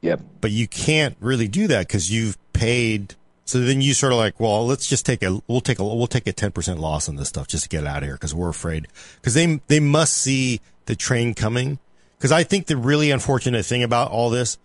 Yep. but you can't really do that because you've paid. So then you sort of like, well, let's just take a, we'll take a, we'll take a 10% loss on this stuff just to get out of here because we're afraid. Because they, they must see the train coming. Because I think the really unfortunate thing about all this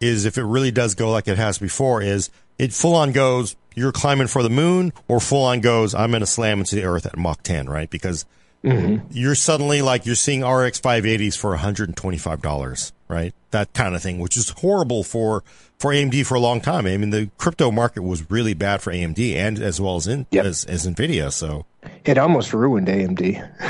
is if it really does go like it has before, is it full on goes, you're climbing for the moon, or full on goes, I'm going to slam into the earth at Mach 10, right? Because mm-hmm. you're suddenly like you're seeing RX 580s for $125, right? That kind of thing, which is horrible for for AMD for a long time. I mean, the crypto market was really bad for AMD and as well as in, Yep. as, as Nvidia. So It almost ruined AMD.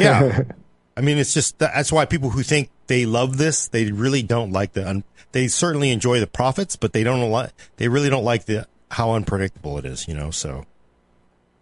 yeah, I mean, it's just that's why people who think they love this, they really don't like the. They certainly enjoy the profits, but they don't like. They really don't like the how unpredictable it is. You know, so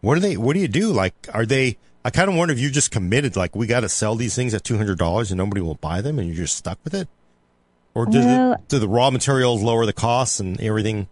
what do they? What do you do? Like, are they? I kind of wonder if you're just committed. Like, we got to sell these things at two hundred dollars, and nobody will buy them, and you're just stuck with it. Or do Well- the do the raw materials lower the costs and everything?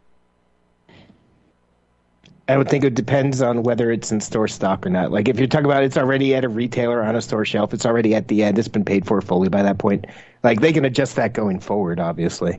I would think it depends on whether it's in store stock or not. Like if you're talking about it's already at a retailer on a store shelf, it's already at the end, it's been paid for fully by that point. Like they can adjust that going forward, obviously.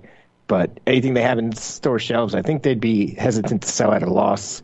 But anything they have in store shelves, I think they'd be hesitant to sell at a loss.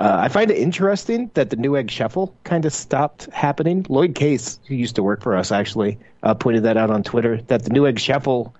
Uh, I find it interesting that the Newegg Shuffle kind of stopped happening. Lloyd Case, who used to work for us, actually uh, pointed that out on Twitter. That the Newegg Shuffle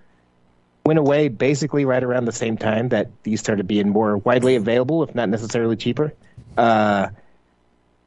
went away basically right around the same time that these started being more widely available, if not necessarily cheaper. Uh,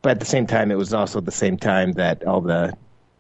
but at the same time, it was also the same time that all the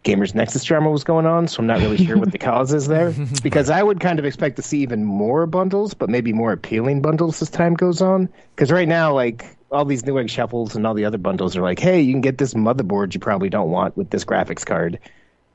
Gamers Nexus drama was going on. So I'm not really sure what the cause is there. Because I would kind of expect to see even more bundles, but maybe more appealing bundles as time goes on. Because right now, like all these Newegg shuffles and all the other bundles are like, hey, you can get this motherboard you probably don't want with this graphics card.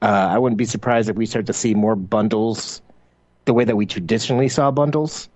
Uh, I wouldn't be surprised if we start to see more bundles the way that we traditionally saw bundles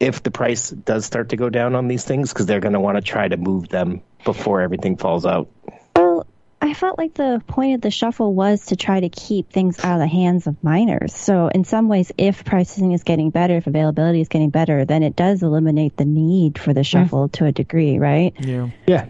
if the price does start to go down on these things because they're going to want to try to move them before everything falls out. Well, I felt like the point of the shuffle was to try to keep things out of the hands of miners. So, in some ways, if pricing is getting better, if availability is getting better, then it does eliminate the need for the hmm. shuffle to a degree, right? Yeah. Yeah.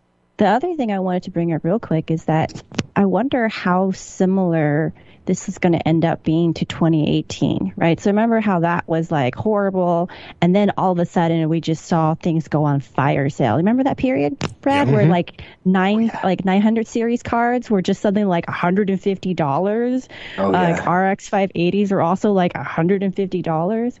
The other thing I wanted to bring up real quick is that I wonder how similar this is going to end up being to 2018, right? So remember how that was like horrible, and then all of a sudden we just saw things go on fire sale. Remember that period, Brad, where mm-hmm. like nine oh, like 900 series cards were just something like 150 dollars. Oh, Like yeah. RX 580s are also like 150 dollars.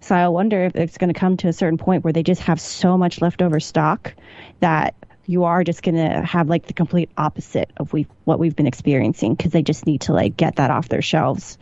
So I wonder if it's going to come to a certain point where they just have so much leftover stock that you are just going to have like the complete opposite of we what we've been experiencing because they just need to like get that off their shelves.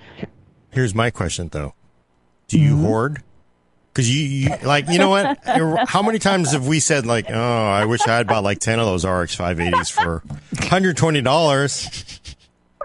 Here's my question though: Do you Mm-hmm. hoard? Because you, you, like, you know what? How many times have we said like, oh, I wish I had bought like ten of those RX 580s for 120 dollars?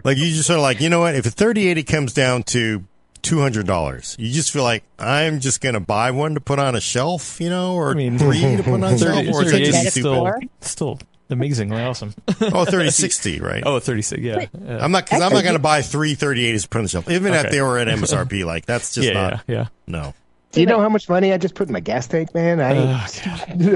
Like you just sort of like, you know what? If a 3080 comes down to two hundred dollars, you just feel like I'm just gonna buy one to put on a shelf, you know, or I mean, three to put on a shelf, or is that 30 just is stupid? still, still amazingly awesome. Oh, 3060, right? oh, 36, yeah. Uh, I'm not because I'm not going to buy three 3080s to put on the shelf, even if they were at MSRP. Like that's just yeah, not yeah, yeah. no. Do you know how much money I just put in my gas tank, man? I Oh, ain't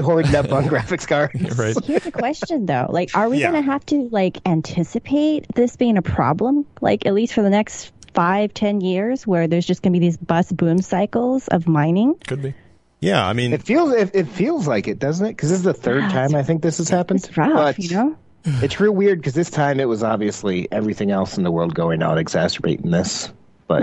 hoarding up on graphics cards. Right. Here's a question though. Like, are we Yeah. going to have to like anticipate this being a problem? Like, at least for the next five, ten years, where there's just going to be these bust boom cycles of mining? Could be. Yeah, I mean, It feels it, it feels like it, doesn't it? Because this is the third Yeah, time I think this has happened. It's rough, But you know. it's real weird because this time it was obviously everything else in the world going on exacerbating this. But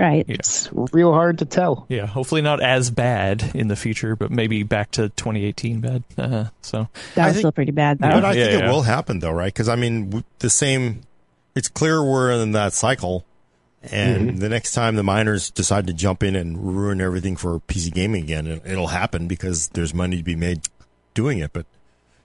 Right. it's real hard to tell. Yeah, hopefully not as bad in the future, but maybe back to 2018 bad. Uh, so That was think- still pretty bad though. but I Yeah, think it will happen though, right? Because I mean, the same. It's clear we're in that cycle, and the next time the miners decide to jump in and ruin everything for PC gaming again, it, it'll happen because there's money to be made doing it. But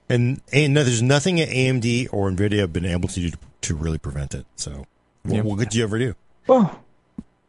and, and no, there's nothing that AMD or Nvidia have been able to do to really prevent it. So, what, Yeah. what could you ever do? Well,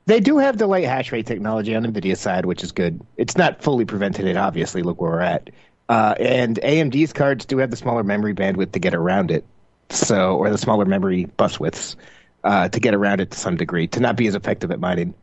they do have delayed hash rate technology on Nvidia side, which is good. It's not fully prevented it, obviously. Look where we're at. Uh, and AMD's cards do have the smaller memory bandwidth to get around it, so or the smaller memory bus widths uh, to get around it to some degree to not be as effective at mining.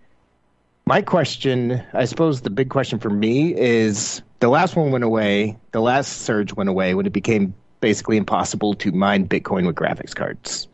My question, I suppose, the big question for me is the last one went away. The last surge went away when it became basically impossible to mine Bitcoin with graphics cards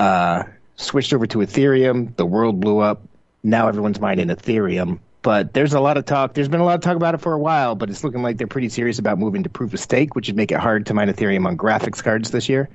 uh, switched over to Ethereum. The world blew up. Now everyone's mining Ethereum. But there's a lot of talk. There's been a lot of talk about it for a while, but it's looking like they're pretty serious about moving to proof of stake, which would make it hard to mine Ethereum on graphics cards this year.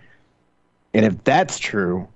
And if that's true,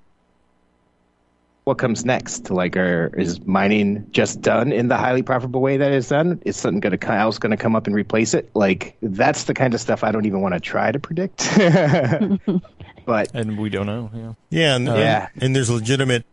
what comes next? Like, are, is mining just done in the highly profitable way that it's done? Is something going to else going to come up and replace it? Like, that's the kind of stuff I don't even want to try to predict. but and we don't know. Yeah. Yeah, and, Yeah. and, and there's legitimate,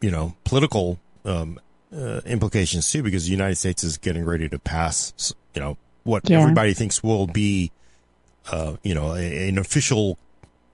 you know, political um, uh, implications too, because the United States is getting ready to pass, you know, what Yeah. everybody thinks will be, uh, you know, a, an official.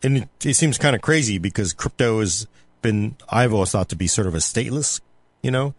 And it, it seems kind of crazy because crypto has been, I've always thought to be sort of a stateless, you know,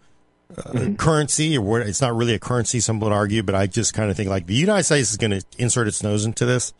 uh, currency, or what, it's not really a currency. Some would argue, but I just kind of think like the United States is going to insert its nose into this,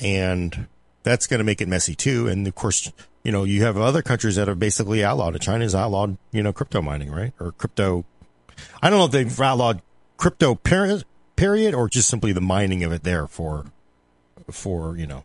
and that's going to make it messy too. And of course, you know, you have other countries that have basically outlawed it. China's outlawed, you know, crypto mining, right? Or crypto. I don't know if they've outlawed crypto period, period, or just simply the mining of it there for, for you know,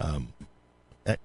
um,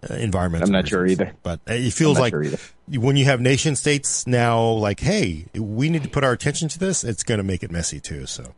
environmental. I'm not sure either. But it feels like sure when you have nation states now, like, hey, we need to put our attention to this. It's going to make it messy too. So.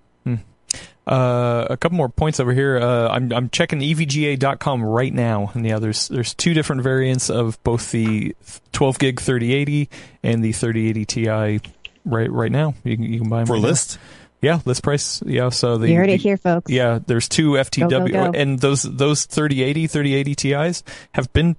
Uh, a couple more points over here. Uh, I'm I'm checking evga.com right now, and yeah, there's there's two different variants of both the 12 gig 3080 and the 3080 Ti right right now. You can you can buy them For right now. list, Yeah, list price. Yeah, so the you heard the- it here, folks. Yeah, there's two FTW, Go, go, go. and those those 3080 3080 Ti's have been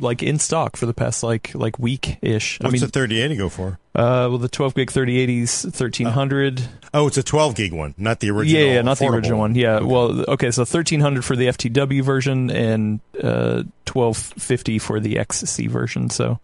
like in stock for the past like like week ish. I what's mean, the 3080 go for? uh, well, the 12 gig 3080s 1300. Oh, it's a 12 gig one, not the original. Yeah, yeah, not the original one. Yeah, well, okay, so thirteen hundred for the FTW version and uh, twelve fifty for the XC version. So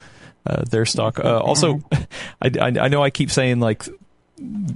uh, their stock. Uh, also, I, I I know I keep saying like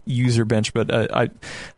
user bench, but uh, I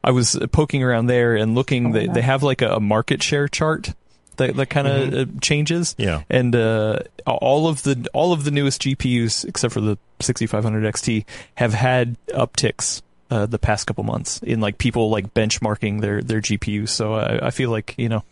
I was poking around there and looking. They they have like a, a market share chart. That, that kind of uh, changes, Yeah. and uh, all of the all of the newest GPUs, except for the 6500 XT, have had upticks uh, the past couple months in like people like benchmarking their their GPUs. So I, I feel like you know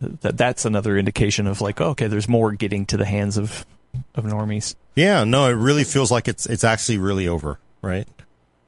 that that's another indication of like oh, okay, there's more getting to the hands of of normies. Yeah, no, it really feels like it's it's actually really over, right?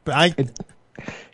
But I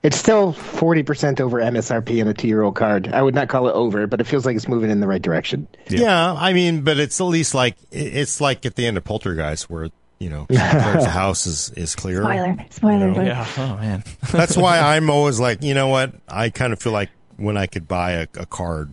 It's still 40% over MSRP in a two year old card. I would not call it over, but it feels like it's moving in the right direction. yeah. I mean, but it's at least like it's like at the end of Poltergeist where you know the house is is clear. Spoiler, spoiler. alert. Yeah. Oh man. That's why I'm always like, you know what? I kind of feel like when I could buy a, a card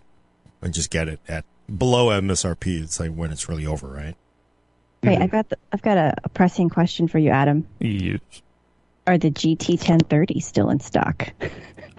and just get it at below MSRP, it's like when it's really over, right? Wait, mm-hmm. I've got the, I've got a, a pressing question for you, Adam. You- Are the GT 1030 still in stock?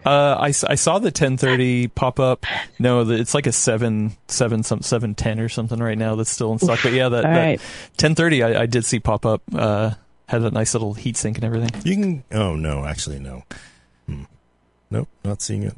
Uh, I, I saw the 1030 pop up. No, the, it's like a seven seven some seven ten or something right now that's still in stock. But yeah, that, that right. 1030 I, I did see pop up. Uh, had a nice little heat sink and everything. You can. Oh no, actually no. Hmm. Nope, not seeing it.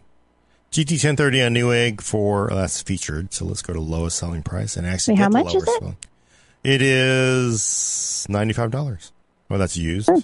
GT 1030 on Newegg for uh, that's featured. So let's go to lowest selling price and actually Wait, get how the much is lowest it? one. It is ninety five dollars. Well, that's used. Oh.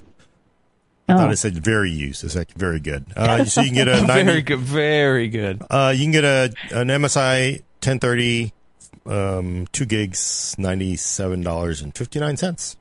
I thought Oh. it said very used. It's like very good. Uh, so you can get a 90, Very good. Very good. Uh, you can get a an MSI 1030, um, two gigs, ninety seven dollars and fifty nine cents.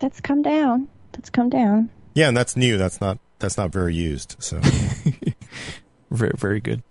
That's come down. That's come down. Yeah, and that's new. That's not that's not very used. So Very very good.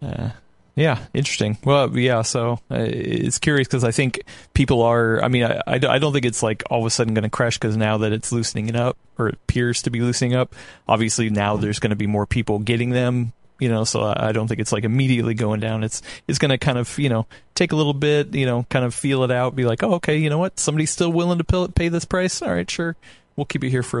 Uh, yeah, interesting. Well, yeah. So uh, it's curious because I think people are. I mean, I, I, don't think it's like all of a sudden going to crash because now that it's loosening it up or it appears to be loosening up. Obviously, now there's going to be more people getting them. You know, so I don't think it's like immediately going down. It's it's going to kind of you know take a little bit. You know, kind of feel it out. Be like, oh, okay, you know what? Somebody's still willing to pay this price. All right, sure. We'll keep it here for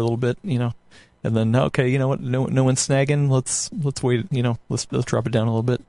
a little bit. You know, and then okay, you know what? No, no one's snagging. Let's let's wait. You know, let's let's drop it down a little bit.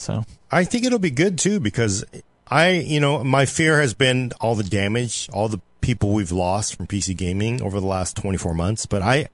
So I think it'll be good too because I, you know, my fear has been all the damage, all the people we've lost from PC gaming over the last 24 months. But I,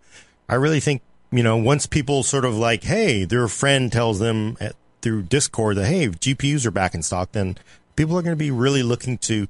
I really think, you know, once people sort of like, hey, their friend tells them at, through Discord that, hey, GPUs are back in stock, then people are going to be really looking to,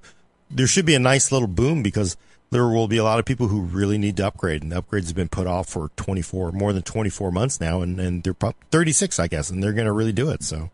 there should be a nice little boom because there will be a lot of people who really need to upgrade and the upgrades have been put off for 24, more than 24 months now. And, and they're 36, I guess, and they're going to really do it. So.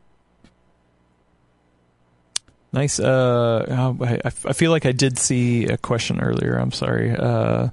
Nice. Uh, I, I feel like I did see a question earlier. I'm sorry. Uh,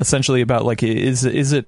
essentially about like is is it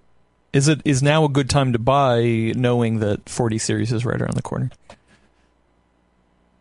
is it is now a good time to buy knowing that 40 series is right around the corner?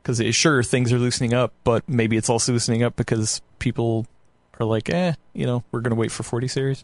Because sure things are loosening up, but maybe it's also loosening up because people are like, eh, you know, we're gonna wait for 40 series.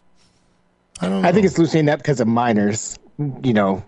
I don't I think it's loosening up because of miners. You know,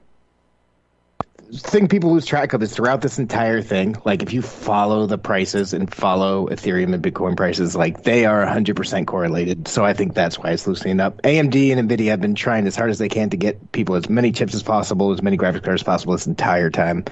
thing people lose track of is throughout this entire thing. Like, if you follow the prices and follow Ethereum and Bitcoin prices, like they are 100% correlated. So I think that's why it's loosening up. AMD and Nvidia have been trying as hard as they can to get people as many chips as possible, as many graphics cards as possible this entire time.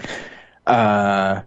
Uh,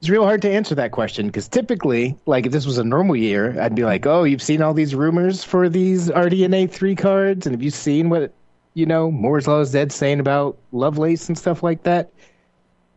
it's real hard to answer that question because typically, like if this was a normal year, I'd be like, "Oh, you've seen all these rumors for these RDNA three cards, and have you seen what you know Moore's Law is dead saying about Lovelace and stuff like that?"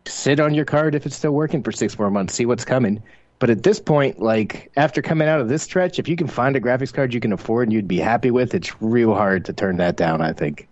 Sit on your card if it's still working for six more months, see what's coming. But at this point, like after coming out of this stretch, if you can find a graphics card you can afford and you'd be happy with, it's real hard to turn that down. I think.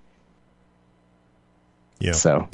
Yeah. So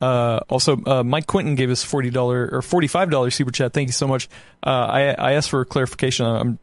Uh, also, uh, Mike Quinton gave us forty dollar or forty five dollar super chat. Thank you so much. Uh, I I asked for clarification, um,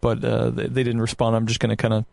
but uh, they, they didn't respond. I'm just going to kind of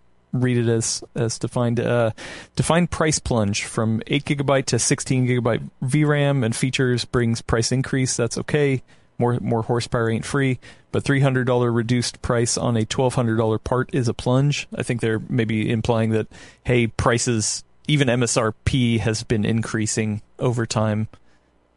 read it as as defined. Uh, defined price plunge from eight gigabyte to sixteen gigabyte VRAM and features brings price increase. That's okay. More more horsepower ain't free, but three hundred dollar reduced price on a twelve hundred dollar part is a plunge. I think they're maybe implying that hey, prices even MSRP has been increasing over time,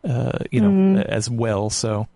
uh, you know, as well. So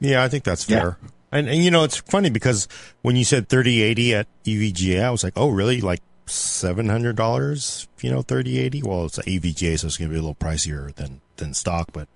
Yeah, I think that's Yeah. And, and you know, it's funny because when you said 3080 at EVGA, I was like, oh, really? Like $700, you know, 3080? Well, it's a EVGA, so it's going to be a little pricier than, than stock. But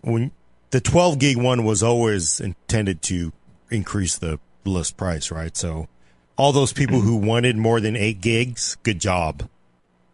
when the 12 gig one was always intended to increase the list price, right? So all those people who wanted more than eight gigs, good job.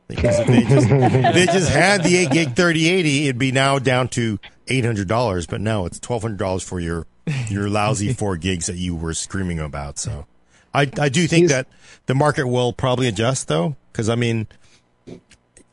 Because if they just, they just had the 8 gig 3080, it'd be now down to $800, but now it's $1,200 for your, your lousy four gigs that you were screaming about. So I, I do think He's- that the market will probably adjust though. Cause I mean,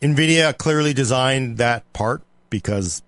NVIDIA clearly designed that part because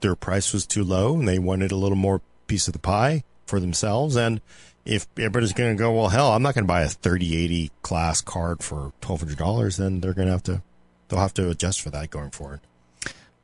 their price was too low and they wanted a little more piece of the pie for themselves. And if everybody's going to go, well, hell, I'm not going to buy a 3080 class card for $1,200, then they're going to have to, they'll have to adjust for that going forward.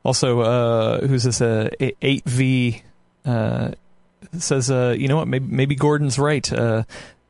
also, uh, who's this? Uh, eight V uh, says, uh, you know what? Maybe, maybe Gordon's right. Uh,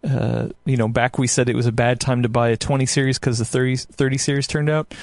uh, you know, back we said it was a bad time to buy a 20 series because the 30, 30 series turned out.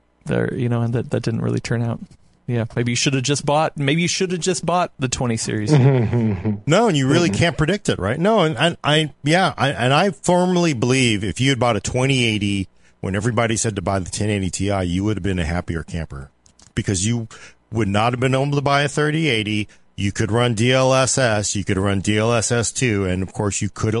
There, you know, and that that didn't really turn out. Yeah, maybe you should have just bought. Maybe you should have just bought the 20 series. No, and you really can't predict it, right? No, and, and I, yeah, I, and I firmly believe if you had bought a 2080 when everybody said to buy the 1080 Ti, you would have been a happier camper because you would not have been able to buy a 3080. You could run DLSS, you could run DLSS 2, and of course you could at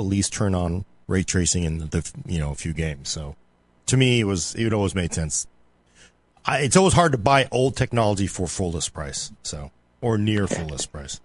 least turn on ray tracing in the, you know, a few games. So to me, it was, it always made sense. I, it's always hard to buy old technology for full list price. So, or near full list price.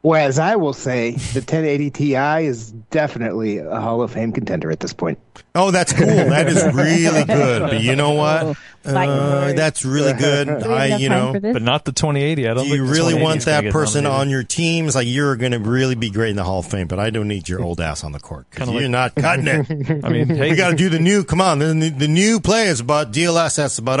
Whereas I will say the 1080 Ti is definitely a Hall of Fame contender at this point. Oh, that's cool. That is really good. But you know what? Uh, that's really good. I, you know, but not the 2080. I don't. Do you really want that person on your team? It's like you're going to really be great in the Hall of Fame, but I don't need your old ass on the court. You're like, not cutting it. I mean, hey, we got to do the new. Come on, the, the new play is about DLS. That's about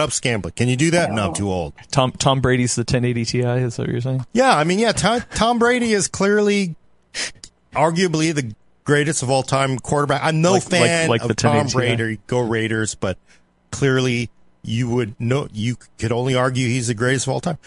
upscam. But can you do that? No, I'm too old. Tom Tom Brady's the 1080 Ti. Is that what you're saying? Yeah, I mean, yeah. Tom, Tom Brady is clearly, arguably the greatest of all time quarterback. I'm no Like- fan like- like of the Tom 1080 Ti. Brady. Go Raiders, but clearly you would know you could only argue he's the greatest of all time.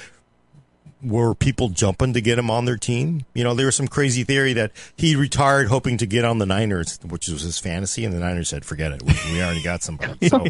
Were people jumping to get him on their team? You know, there was some crazy theory that he retired hoping to get on the Niners, which was his fantasy, and the Niners said, "Forget it, we, we already got somebody." So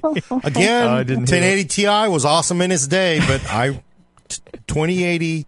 again, I didn't hear 1080 Ti was awesome in its day, but I 2080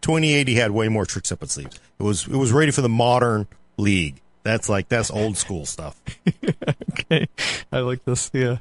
2080 had way more tricks up its sleeves. It was it was ready for the modern league. That's like that's old school stuff. okay, I like this. Yeah.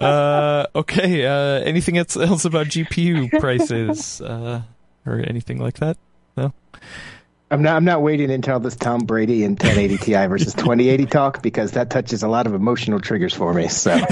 uh, okay. Uh, anything else, about GPU prices uh, or anything like that? No. I'm not. I'm not waiting until this Tom Brady and 1080 Ti versus 2080 talk because that touches a lot of emotional triggers for me. So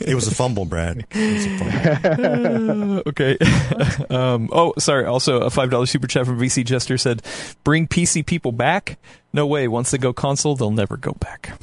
It was a fumble, Brad. A fumble. Uh, okay. um, oh, sorry. Also, a five dollar super chat from VC Jester said, "Bring PC people back? No way. Once they go console, they'll never go back."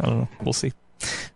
I don't know. We'll see.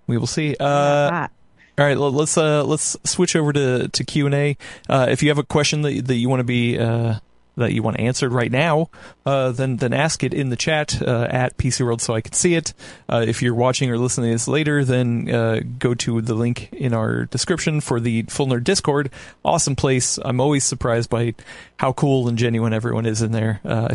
We will see. Uh, all right, let's uh, let's switch over to to Q and A. Uh, if you have a question that that you want to be uh, that you want answered right now, uh, then then ask it in the chat uh, at PC World so I can see it. Uh, if you're watching or listening to this later, then uh, go to the link in our description for the Full Nerd Discord. Awesome place. I'm always surprised by how cool and genuine everyone is in there. Uh, I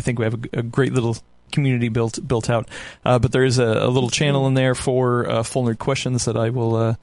think we have a, a great little community built built out. Uh, but there is a, a little channel in there for uh, Full Nerd questions that I will.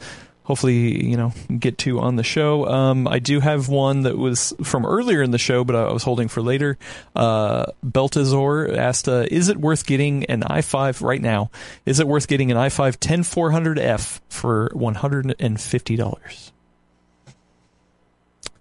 Hopefully you know get to on the show. Um, I do have one that was from earlier in the show, but I was holding for later. Uh, Beltazor asked, uh, "Is it worth getting an i5 right now? Is it worth getting an i5 10400F for one hundred and fifty dollars?"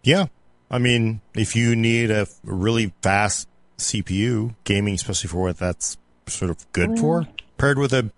Yeah, I mean, if you need a really fast CPU gaming, especially for what that's sort of good for, paired with a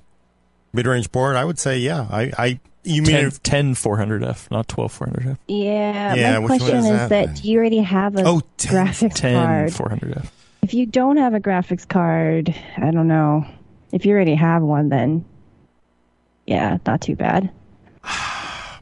mid-range board, I would say, yeah. I, I you mean 10, if, 10 400F, not 12 400F. yeah, Yeah, my which question is is that that, do you already have a Oh, 10, graphics 10 card? 400F. If you don't have a graphics card, I don't know. If you already have one, then yeah, not too bad.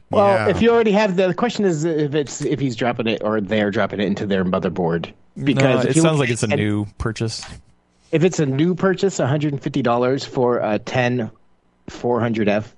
Well, Yeah. if you already have the, the question is if it's if he's dropping it or they're dropping it into their motherboard. Because no, it sounds look like it's a and new purchase. If it's a new purchase, $150 for a 10 400F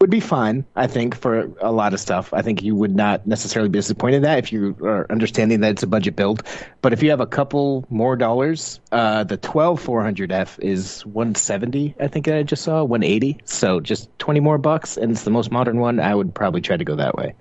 would be fine. I think for a lot of stuff. I think you would not necessarily be disappointed in that if you are understanding that it's a budget build. But if you have a couple more dollars, uh, the 12 400F is 170. I think I just saw 180. So just 20 more bucks, and it's the most modern one. I would probably try to go that way.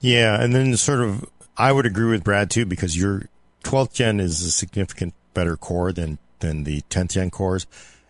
yeah, and then sort of, I would agree with Brad too because your 12th gen is a significant better core than than the 10th gen cores.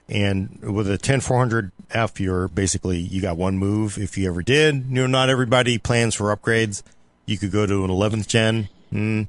And with a 10400F, you're basically, you got one move. If you ever did, you know, not everybody plans for upgrades. You could go to an 11th gen. Mm.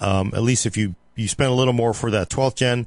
Um, at least if you, you spend a little more for that 12th gen,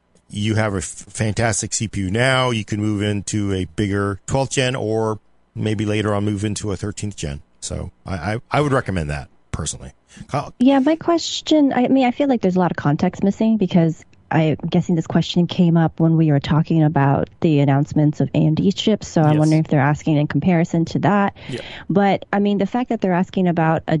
you have a f- fantastic CPU now. You can move into a bigger 12th gen or maybe later on move into a 13th gen. So I, I, I would recommend that personally. Kyle, Yeah, my question. I mean, I feel like there's a lot of context missing because I'm guessing this question came up when we were talking about the announcements of AMD chips. So I'm wondering if they're asking in comparison to that. Yeah. But I mean, the fact that they're asking about a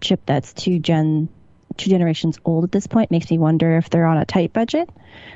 chip that's two gen, two generations old at this point makes me wonder if they're on a tight budget.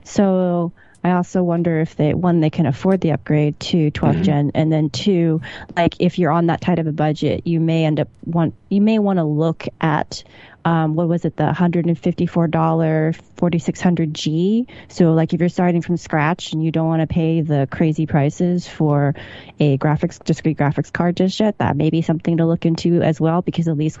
So I also wonder if they one they can afford the upgrade to 12th mm-hmm. gen, and then two, like if you're on that tight of a budget, you may end up want you may want to look at um, what was it, the $154 4600G. So, like, if you're starting from scratch and you don't want to pay the crazy prices for a graphics, discrete graphics card just yet, that may be something to look into as well, because at least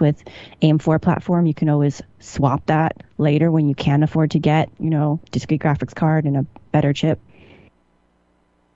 with AM4 platform, you can always swap that later when you can afford to get, you know, discrete graphics card and a better chip.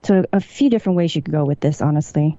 So, a few different ways you could go with this, honestly.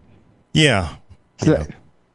Yeah. So, yeah.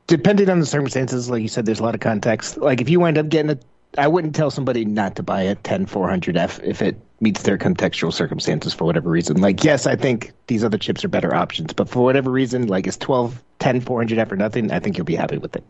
Depending on the circumstances, like you said, there's a lot of context. Like if you wind up getting a, I wouldn't tell somebody not to buy a 10400F if it meets their contextual circumstances for whatever reason. Like, yes, I think these other chips are better options, but for whatever reason, like it's 12, 10, 400F or nothing, I think you'll be happy with it.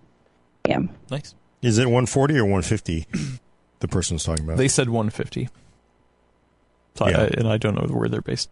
Yeah. Nice. Is it 140 or 150? the person's talking about. They said 150. So Yeah. I, and I don't know where they're based.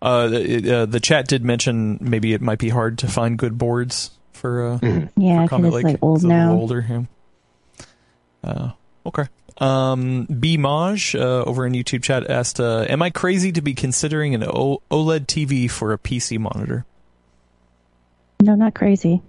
Uh, the, uh, the chat did mention maybe it might be hard to find good boards for uh, Yeah, for Comet it's Lake. like old It's a little now. older. Yeah. Uh, okay. Um, B Maj uh, over in YouTube chat asked, uh, "Am I crazy to be considering an o- OLED TV for a PC monitor?" No, not crazy.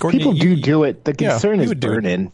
Gordon, People you- do you- do it. The concern you is would burn in.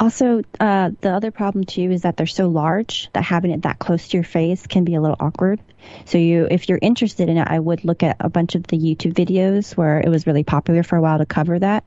Also, uh, the other problem too is that they're so large that having it that close to your face can be a little awkward. So you, if you're interested in it, I would look at a bunch of the YouTube videos where it was really popular for a while to cover that.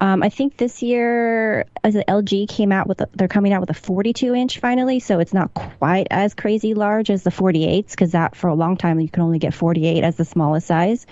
Um, I think this year, as the LG came out with, a, they're coming out with a 42 inch finally, so it's not quite as crazy large as the 48s because that for a long time you could only get 48 as the smallest size.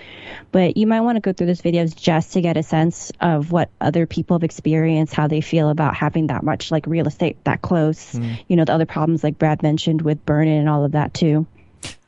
But you might want to go through those videos just to get a sense of what other people have experienced, how they feel about having that much like real estate that close. You know, the other problems like Brad mentioned with burn-in and all of that too.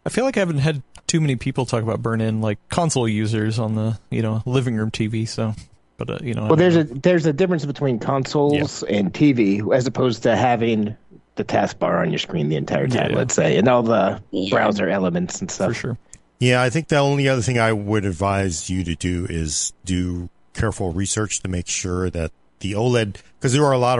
I feel like I haven't had too many people talk about burn-in like console users on the you know living room TV. So, but uh, you know, Well, there's a there's a difference between consoles and TV as opposed to having the taskbar on your screen the entire time, Yeah. let's say, and all the Yeah. browser elements and stuff. for sure. Yeah, I think the only other thing I would advise you to do is do careful research to make sure that the OLED, because there are a lot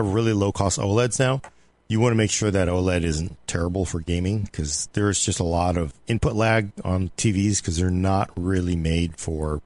of really low cost OLEDs now. You want to make sure that OLED isn't terrible for gaming because there's just a lot of input lag on TVs because they're not really made for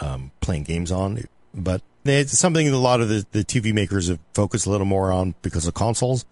um, playing games on. But it's something that a lot of the, the TV makers have focused a little more on because of consoles.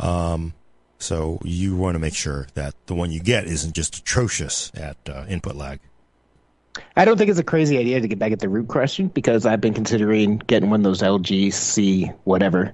Um, so you want to make sure that the one you get isn't just atrocious at uh, input lag. I don't think it's a crazy idea to get back at the root question because I've been considering getting one of those LG C whatever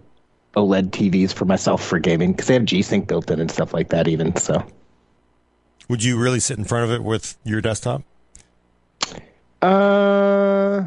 OLED TVs for myself for gaming because they have G Sync built in and stuff like that. Even so, Would you really sit in front of it with your desktop? uh,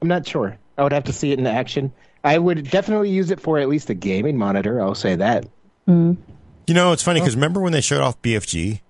I'm not sure. I would have to see it in action. I would definitely use it for at least a gaming monitor. I'll say that. You know, it's funny because remember when they showed off BFG?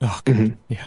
Oh, God. yeah.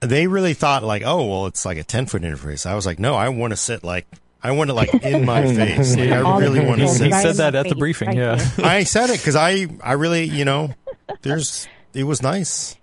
They really thought like, oh, well, it's like a 10 foot interface. I was like, no, I want to sit like, I want it like in my face. Like, I really want to pixels sit. He said that at the briefing. right yeah. there. I said it because I, I really, you know, there's, it was nice.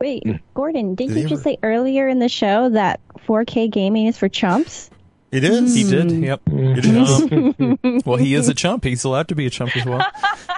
Wait, mm. Gordon, did Did you he just say earlier in the show that 4K gaming is for chumps? It is. He did. Yep. Mm. It is. Well, he is a chump. He's allowed to be a chump as well.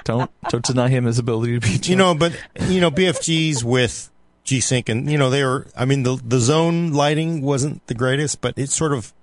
Don't don't deny him his ability to be. A chump. you know, but you know, BFGs with G Sync and you know they were. I mean, the the zone lighting wasn't the greatest, but it sort of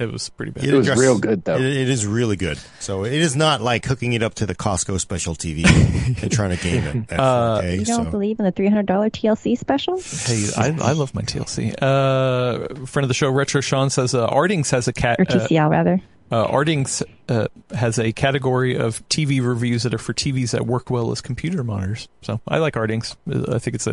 it was pretty bad. It was real good, though. It, it is really good. So it is not like hooking it up to the Costco special TV and trying to game it at Uh, 4K. You don't so. believe in the $300 TLC special? Hey, I, I love my TLC. Uh, friend of the show, Retro Sean says uh, RTINGS has a cat. Or Uh, TCL, rather. uh, RTINGS uh, has a category of TV reviews that are for TVs that work well as computer monitors. So I like RTINGS. Uh, I think it's a,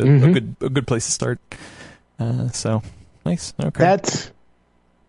a good a good place to start. Uh, so nice. Okay. That's.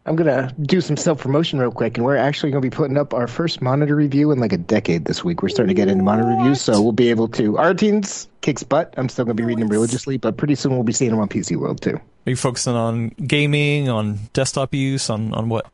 I'm gonna do some self promotion real quick, and we're actually gonna be putting up our first monitor review in like a decade this week. We're starting to get into monitor reviews, so we'll be able to. RTINGS kicks butt. I'm still gonna be reading them religiously, but pretty soon we'll be seeing them on PC World too. Are you focusing on gaming, on desktop use, on on what?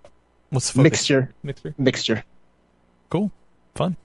What's the focus? Mixture, Mixture. mixture. Cool. Fun.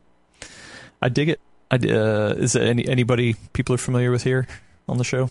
I dig it. I, uh, is there any anybody people are familiar with here on the show?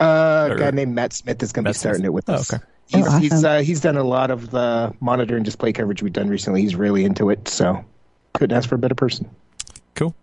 Uh, a guy named Matt Smith is gonna Matt be starting Smith. it with Oh, us. okay. He's Oh, he's uh, he's done a lot of the monitor and display coverage we've done recently. He's really into it, so couldn't ask for a better person. Cool.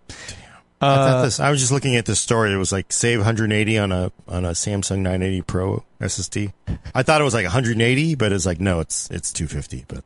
I, thought Uh, this, I was just looking at this story. It was like save 180 on a on a Samsung 980 Pro SSD. I thought it was like 180, but it's like no, it's it's 250. But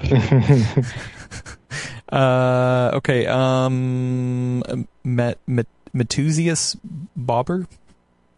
uh, okay. Um, Met, Met, Metusius Bobber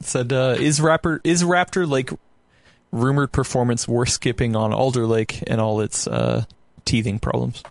said, uh, "Is Raptor is Raptor Lake rumored performance worth skipping on Alder Lake and all its uh, teething problems?"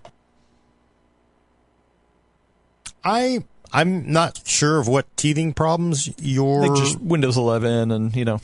I I'm not sure of what teething problems you're like just Windows 11 and you know,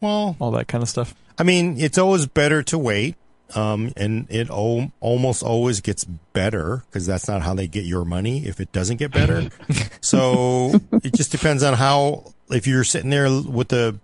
well, all that kind of stuff. I mean, it's always better to wait, um, and it o- almost always gets better because that's not how they get your money. If it doesn't get better, so it just depends on how. If you're sitting there with the,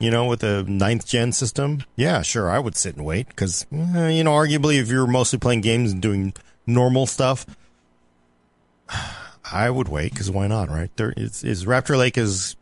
you know, with the ninth gen system, yeah, sure, I would sit and wait because eh, you know, arguably, if you're mostly playing games and doing normal stuff I would wait because why not, right? There is, is Raptor Lake is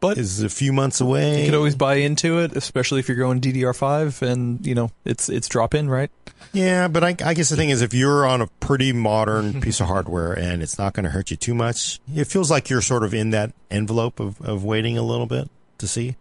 but is a few months away. You could always buy into it, especially if you're going DDR5 and you know it's it's drop in, right? Yeah, but I, I guess the thing is, if you're on a pretty modern piece of hardware and it's not going to hurt you too much, it feels like you're sort of in that envelope of, of waiting a little bit to see.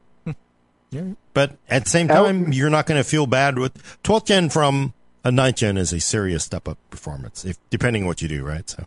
Yeah. But at the same time, you're not going to feel bad with 12th gen from a 9th gen is a serious step up performance, if depending on what you do, right? So.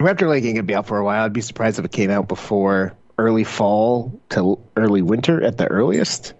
Raptor Lake ain't gonna be out for a while. I'd be surprised if it came out before early fall to early winter at the earliest.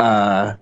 Uh,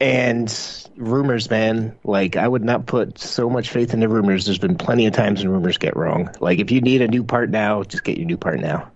and rumors, man, like I would not put so much faith into rumors. There's been plenty of times when rumors get wrong. Like if you need a new part now, just get your new part now.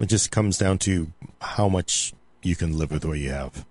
Yeah, it just comes down to how much you can live with what you have.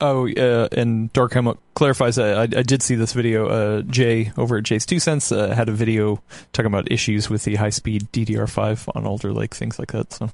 Oh, uh, and Darkhelm clarifies that I, I, did see this video. Uh, Jay over at JayzTwoCents uh, had a video talking about issues with the high speed DDR5 on Alder Lake, things like that. So,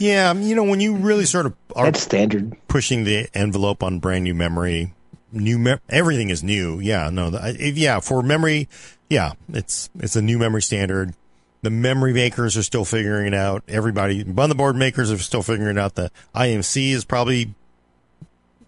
yeah, you know, when you really sort of are That's standard pushing the envelope on brand new memory, new me- everything is new. Yeah, no, the, yeah, for memory, yeah, it's it's a new memory standard. The memory makers are still figuring it out. Everybody, motherboard makers are still figuring it out. The IMC is probably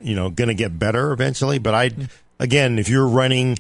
you know, going to get better eventually. But I, again, if you're running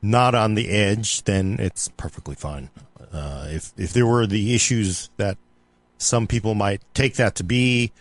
not on the edge, then it's perfectly fine. Uh, if if there were the issues that some people might take that to be,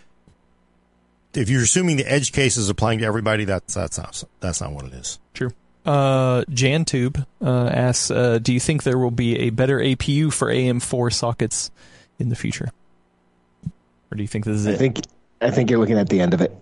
if you're assuming the edge case is applying to everybody, that's that's not that's not what it is. True. Uh, JanTube uh, asks, uh, "Do you think there will be a better APU for AM4 sockets in the future, or do you think this is I it?" I think I think you're looking at the end of it.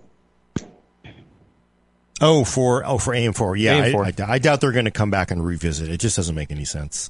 Oh, for oh for AM4, yeah. AM4. I, I, I doubt they're going to come back and revisit. It just doesn't make any sense.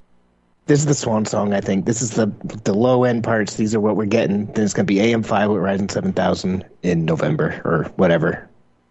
This is the swan song. I think this is the the low end parts. These are what we're getting. Then it's going to be AM5 with Ryzen 7000 in November or whatever.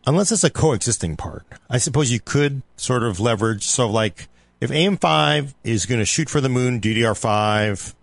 Unless it's a coexisting part, I suppose you could sort of leverage. So, like, if AM5 is going to shoot for the moon, DDR5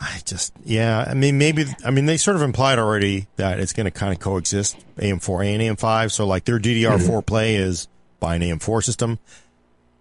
I just, yeah. I mean, maybe, I mean, they sort of implied already that it's going to kind of coexist AM4 and AM5. So, like, their DDR4 mm-hmm. play is by an AM4 system.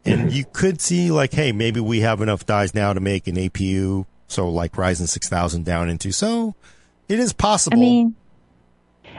And mm-hmm. you could see, like, hey, maybe we have enough dies now to make an APU. So, like, Ryzen 6000 down into. So, it is possible. I mean,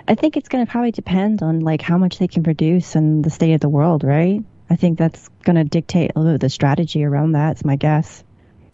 I think it's going to probably depend on, like, how much they can produce and the state of the world, right? I think that's going to dictate a little bit of the strategy around that. It's my guess.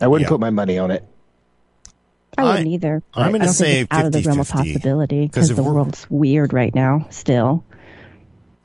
I wouldn't yeah. put my money on it. I wouldn't either. I'm going to say it's out of the realm of possibility because the world's weird right now. Still,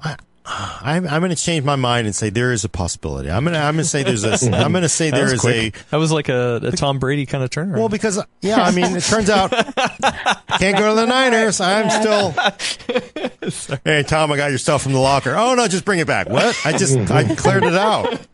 I, am I'm going to change my mind and say there is a possibility. I'm going to I'm going to say there's a I'm going to say there is quick. a that was like a, a Tom Brady kind of turnaround. Well, because yeah, I mean, it turns out can't go to the Niners. I'm still. hey Tom, I got your stuff from the locker. Oh no, just bring it back. What? I just I cleared it out.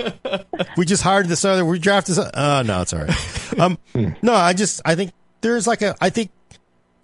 We just hired this other. We drafted. This, uh, no, it's all right. Um, no, I just I think there's like a, I think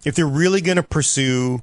if they're really going to pursue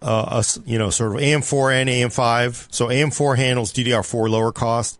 uh, a, you know, sort of AM4 and AM5, so AM4 handles DDR4 lower cost,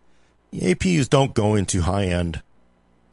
APUs don't go into high end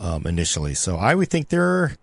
um, initially. So I would think there,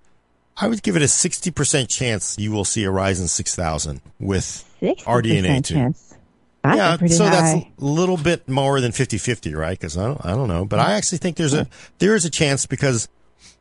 I would give it a 60% chance you will see a Ryzen 6000 with RDNA 2. Chance. That's yeah, so high. that's a little bit more than 50-50, right? Because I don't, I don't know, but I actually think there's a there is a chance because,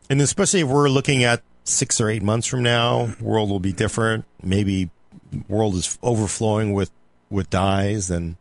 and especially if we're looking at six or eight months from now, world will be different. Maybe world is overflowing with with dies, and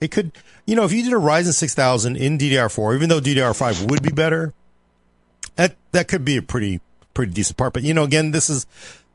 it could. You know, if you did a Ryzen 6000 in DDR4, even though DDR5 would be better, that that could be a pretty pretty decent part. But you know, again, this is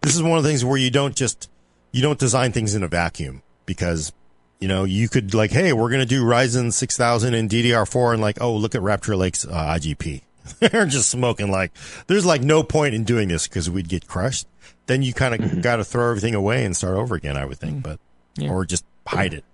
this is one of the things where you don't just you don't design things in a vacuum because you know, you could like, hey, we're to do Ryzen 6000 in DDR4 and like, oh, look at Raptor Lake's uh, IGP. They're just smoking like, there's like no point in doing this because we'd get crushed. Then you kind of mm-hmm. got to throw everything away and start over again, I would think, mm-hmm. but, yeah. or just hide it.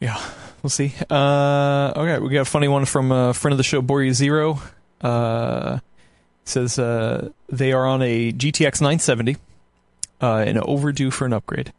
Yeah, we'll see. Uh, okay, we got a funny one from a friend of the show, Boria Zero. Uh, says uh, they are on a GTX 970 uh, and overdue for an upgrade.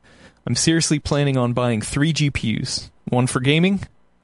I'm seriously planning on buying three GPUs one for gaming,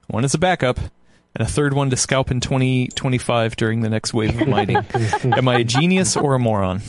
one as a backup, and a third one to scalp in 2025 during the next wave of mining. Am I a genius or a moron?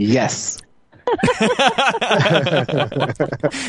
Yes.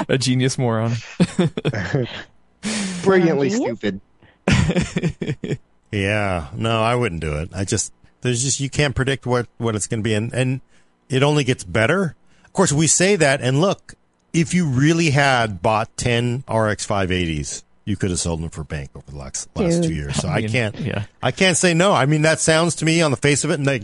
a genius moron. Brilliantly stupid. yeah, no, I wouldn't do it. I just there's just you can't predict what what it's going to be, and and it only gets better. Of course, we say that, and look, if you really had bought 10 RX 580s, you could have sold them for bank over the last, last two years. So I, mean, I can't, yeah. I can't say no. I mean, that sounds to me on the face of it like,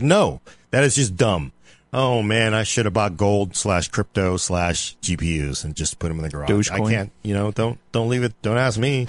no, that is just dumb. Oh man, I should have bought gold slash crypto slash GPUs and just put them in the garage. Dogecoin. I can't, you know, don't, don't leave it. Don't ask me.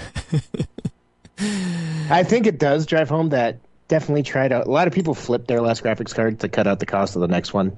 I think it does drive home that definitely try to, a lot of people flip their last graphics card to cut out the cost of the next one.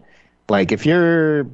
Like if you're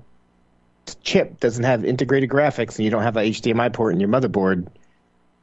chip doesn't have integrated graphics and you don't have a HDMI port in your motherboard,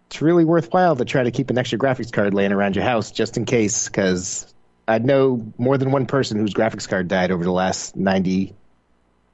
it's really worthwhile to try to keep an extra graphics card laying around your house just in case. Because I know more than one person whose graphics card died over the last ninety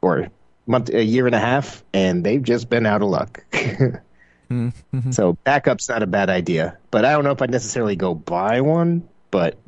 or month, a year and a half, and they've just been out of luck. mm-hmm. So backup's not a bad idea, but I don't know if I'd necessarily go buy one, but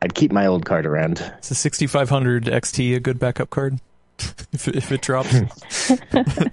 I'd keep my old card around. Is the 6500 XT a good backup card? if if it drops.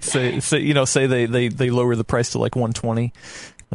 say say you know say they, they they lower the price to like 120.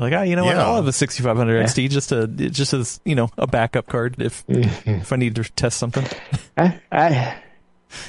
Like ah, you know yeah. what? I'll have a 6500 yeah. XT just a just as you know a backup card if if I need to test something. I, I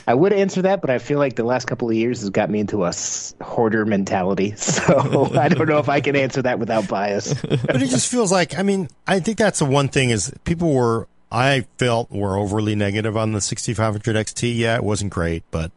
I would answer that, but I feel like the last couple of years has got me into a hoarder mentality. So I don't know if I can answer that without bias. but it just feels like I mean I think that's the one thing is people were I felt were overly negative on the 6500 XT. Yeah, it wasn't great, but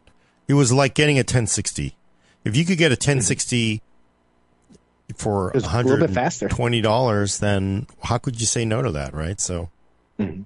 it was like getting a 1060. If you could get a 1060 for a little bit faster, twenty dollars. then how could you say no to that, right? So mm-hmm.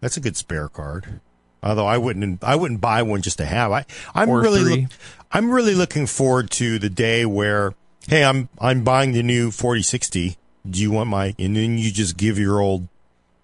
that's a good spare card. Although I wouldn't, I wouldn't buy one just to have. I, I'm or really, look, I'm really looking forward to the day where, hey, I'm, I'm buying the new 4060. Do you want my? And then you just give your old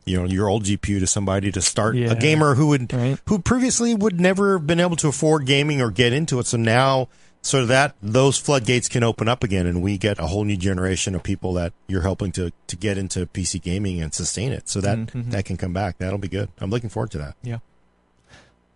you know your old GPU to somebody to start yeah. a gamer who would right. who previously would never have been able to afford gaming or get into it. So now so that those floodgates can open up again and we get a whole new generation of people that you're helping to to get into PC gaming and sustain it. So that mm-hmm. that can come back. That'll be good. I'm looking forward to that. Yeah.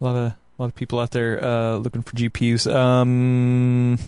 A lot of a lot of people out there uh, looking for GPUs. Um,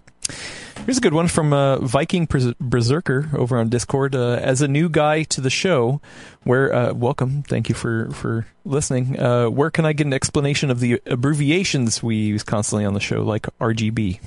here's a good one from uh, Viking Berserker over on Discord. Uh, as a new guy to the show, where uh, welcome, thank you for for listening. Uh, where can I get an explanation of the abbreviations we use constantly on the show, like RGB?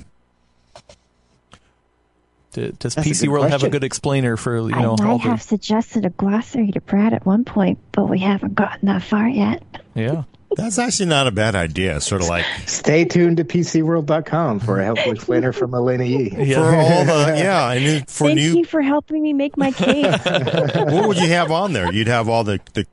Does That's PC World question. have a good explainer for you know? I might have the... suggested a glossary to Brad at one point, but we haven't gotten that far yet. Yeah. That's actually not a bad idea. Sort of like stay tuned to PCWorld.com for a helpful explainer from Alaina Yee. Yeah. For all the yeah, and for Thank new. you for helping me make my case. what would you have on there? You'd have all the, the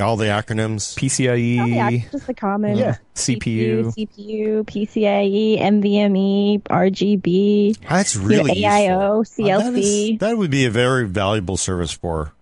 all the acronyms. PCIe. Oh, yeah, just the common. Yeah. CPU. CPU, PCIe, NVMe, RGB. That's really you know, AIO, CLC. Uh, that, is, that would be a very valuable service for.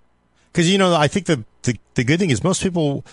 Because you know, I think the, the the good thing is most people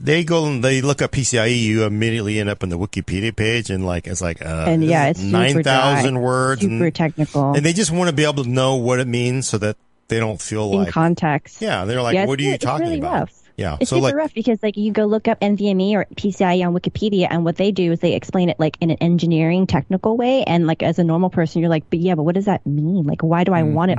they go and they look up PCIe, you immediately end up in the Wikipedia page, and like it's like uh, and yeah, it's nine thousand words, super and, technical, and they just want to be able to know what it means so that they don't feel in like context. Yeah, they're like, yeah, "What are you talking really about?" Rough. Yeah, it's so super like, rough because like you go look up NVMe or PCIe on Wikipedia, and what they do is they explain it like in an engineering technical way, and like as a normal person, you're like, but yeah, but what does that mean? Like, why do I mm-hmm. want it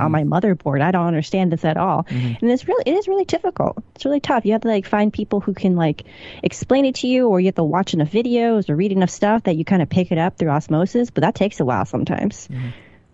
on my motherboard? I don't understand this at all. Mm-hmm. And it's really, it is really difficult. It's really tough. You have to like find people who can like explain it to you, or you have to watch enough videos or read enough stuff that you kind of pick it up through osmosis. But that takes a while sometimes. Mm-hmm.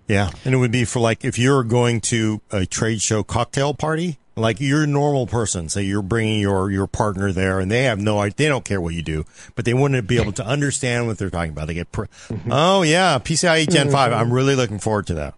Yeah, and it would be for like if you're going to a trade show cocktail party like you're a normal person, say you're bringing your your partner there, and they have no they don't care what you do, but they wouldn't be able to understand what they're talking about. They get, pr- mm-hmm. oh yeah, PCIe Gen five. I'm really looking forward to that.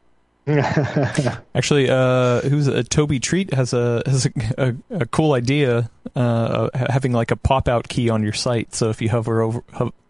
Actually, uh, who's a Toby Treat has a has a, a, a cool idea, uh, having like a pop out key on your site. So if you hover over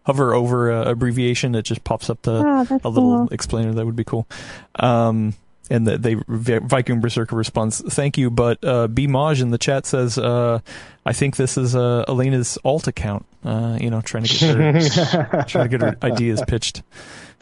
hover over a abbreviation, it just pops up the oh, a little cool. explainer. That would be cool. Um, and the, they Viking Berserker responds, "Thank you," but uh, B Maj in the chat says, uh, "I think this is uh, Alaina's alt account. Uh, you know, trying to get her, trying to get her ideas pitched."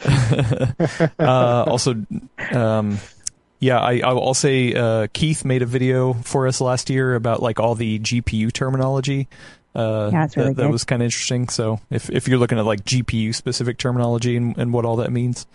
uh, also, um, yeah, I, I'll say uh, Keith made a video for us last year about like all the GPU terminology. Uh, yeah, really that, that, was kind of interesting. So if if you're looking at like GPU specific terminology and, and what all that means,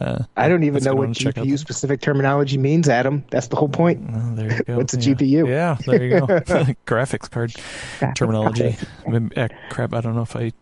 uh, I don't even know what GPU specific terminology means, Adam. That's the whole point. Oh, there you go. What's a yeah. GPU? Yeah, there you go. Graphics card Graphics terminology. card. Eh, crap, I don't know if I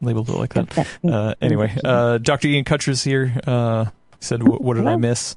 labeled it like that. Uh, anyway, uh, Dr. Ian Cutress's here. Uh, he said, "What, what did I miss?"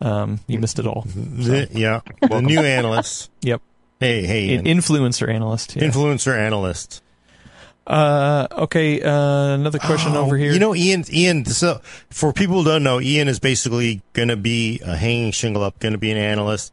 Um, you missed it all. The, yeah, the new analyst. Yep. Hey, hey, In, influencer analyst. Yeah. influencer analyst. Uh, okay. Uh, another question Oh, over here. You know, Ian. Ian. So for people who don't know, Ian is basically going to be a hanging shingle up, going to be an analyst.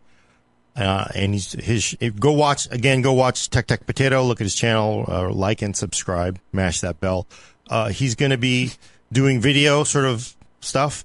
Uh, and he's his. If, go watch again. Go watch Tech Tech Potato. Look at his channel. Uh, like and subscribe. Mash that bell. Uh, he's going to be doing video sort of stuff.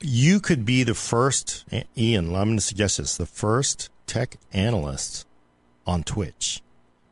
You could be the first, Ian. I'm going to suggest this: the first tech analyst on Twitch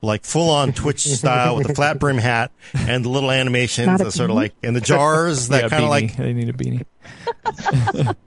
like full on Twitch style with the flat brim hat and the little animations that sort of like and the jars that yeah, kind of like they need a beanie.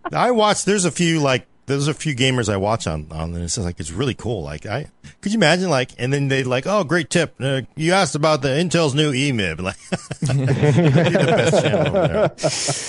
I watch. There's a few like there's a few gamers I watch on on and it's like it's really cool. Like I could you imagine like and then they like oh great tip uh, you asked about the Intel's new EMIB like the best channel over there.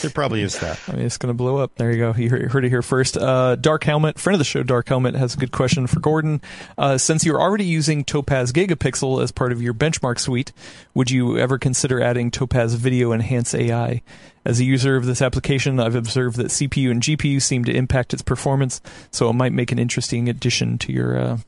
There probably is that. I mean, it's going to blow up. There you go. You heard it here first. Uh, Dark Helmet, friend of the show, Dark Helmet, has a good question for Gordon. Uh, since you're already using Topaz Gigapixel as part of your benchmark suite, would you ever consider adding Topaz Video Enhance AI? As a user of this application, I've observed that CPU and GPU seem to impact its performance, so it might make an interesting addition to your uh,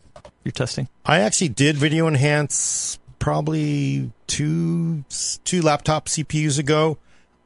your testing. I actually did video enhance probably two two laptop CPUs ago.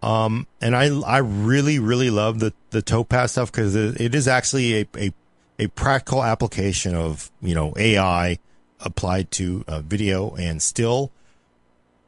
Um, and I I really really love the the Topaz stuff because it, it is actually a, a a practical application of you know AI applied to uh, video and still.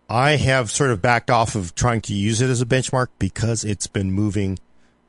I have sort of backed off of trying to use it as a benchmark because it's been moving.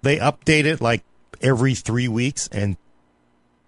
They update it like every three weeks, and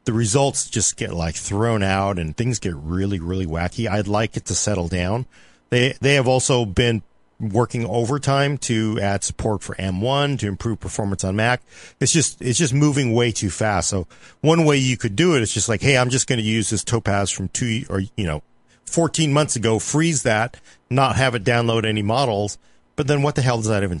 the results just get like thrown out and things get really really wacky. I'd like it to settle down. They they have also been working overtime to add support for m1 to improve performance on mac. It's just it's just moving way too fast. So one way you could do it is just like hey i'm just going to use this topaz from two or you know 14 months ago freeze that not have it download any models. But then what the hell does that even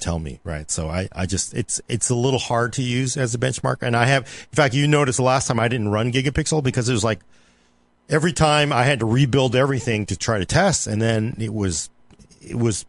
tell me right? So i i just it's it's a little hard to use as a benchmark. And i have in fact you noticed the last time i didn't run gigapixel because it was like every time i had to rebuild everything to try to test and then it was it was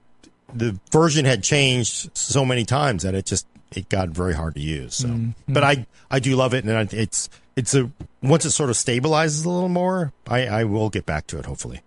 the version had changed so many times that it just it got very hard to use so. Mm-hmm. But i i do love it and it's it's a once it sort of stabilizes a little more i i will get back to it hopefully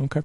Okay.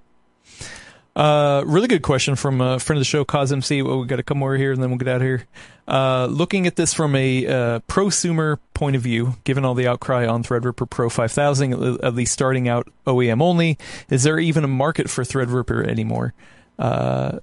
Uh, really good question from a friend of the show, CosMC. MC. Well, we got a couple more here, and then we'll get out of here. Uh, looking at this from a uh, prosumer point of view, given all the outcry on Threadripper Pro 5000, at- at least starting out OEM only, is there even a market for Threadripper anymore? Uh,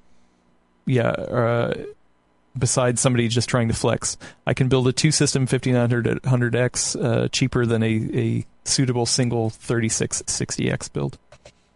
yeah. Uh, besides somebody just trying to flex, I can build a two system 5900X uh, cheaper than a, a suitable single 3660X build.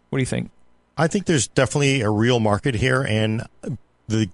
What do you think? I think there's definitely a real market here, and the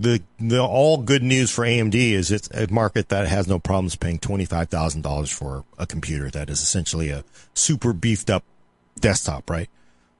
the the all good news for AMD is it's a market that has no problems paying twenty five thousand dollars for a computer that is essentially a super beefed up desktop, right?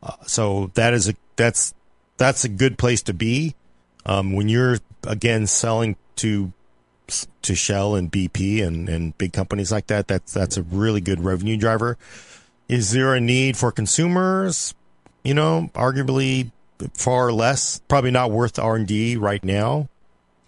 Uh, so that is a that's that's a good place to be um, when you're again selling to to Shell and BP and, and big companies like that. That's that's a really good revenue driver. Is there a need for consumers? You know, arguably far less. Probably not worth R and D right now.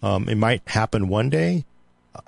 Um, it might happen one day.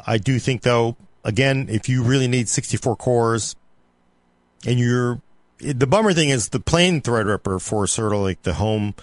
I do think though, again, if you really need 64 cores and you're, the bummer thing is the plain Threadripper for sort of like the home,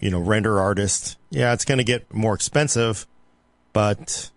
you know, render artist. Yeah, it's going to get more expensive, but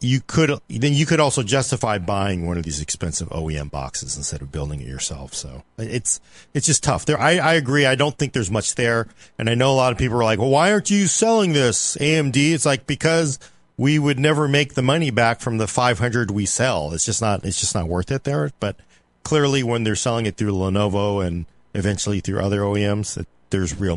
you could then you could also justify buying one of these expensive OEM boxes instead of building it yourself. So it's it's just tough. There, I, I agree. I don't think there's much there, and I know a lot of people are like, "Well, why aren't you selling this AMD?" It's like because we would never make the money back from the 500 we sell. It's just not it's just not worth it there. But clearly, when they're selling it through Lenovo and eventually through other OEMs, it, there's real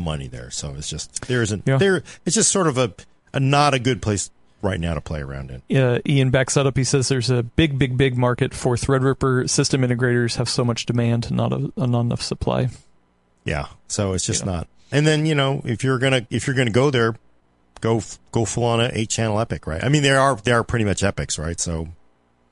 money there. So it's just there isn't yeah. there. It's just sort of a, a not a good place right now to play around in. Yeah, Ian backs that up. He says there's a big, big, big market for Threadripper. System integrators have so much demand, not a, not enough supply. Yeah, so it's just not. And then you know if you're gonna if you're gonna go there, go go full on a eight channel EPYC, right? I mean, there are there are pretty much EPYCs, right? So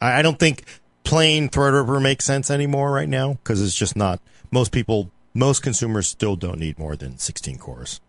I, I don't think plain Threadripper makes sense anymore right now because it's just not. Most people, most consumers still don't need more than 16 cores.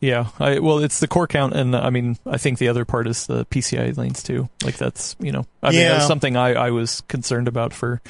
Yeah, I, well, it's the core count, and I mean, I think the other part is the PCI lanes too. Like that's you know, I mean, that's something I, I was concerned about for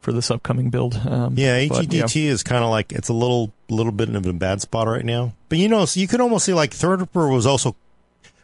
for this upcoming build. Um, yeah, HEDT yeah. is kind of like it's a little little bit of a bad spot right now. But you know, so you could almost see like Threadripper was also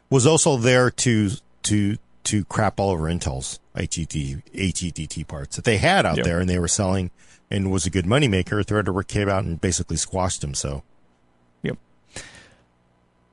was also there to to to crap all over Intel's HED, HEDT parts that they had out yep. there and they were selling and was a good moneymaker. Threadripper came out and basically squashed them. So, yep.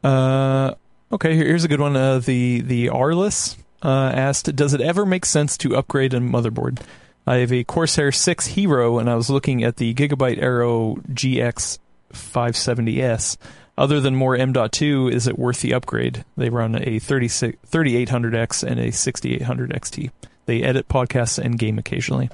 Uh, okay, here's a good one. Uh, the the Arliss uh, asked, "Does it ever make sense to upgrade a motherboard?" I have a Crosshair 6 Hero, and I was looking at the Gigabyte Aero G X570S. Other than more M.2, is it worth the upgrade? They run a 3800X and a 6800 XT. They edit podcasts and game occasionally.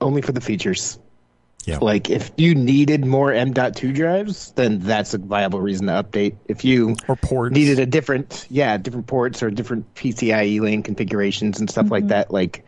Only for the features. Yeah. Like if you needed more M.2 drives, then that's a viable reason to update. If you or ports. needed a different, yeah, different ports or different PCIe lane configurations and stuff mm-hmm. like that, like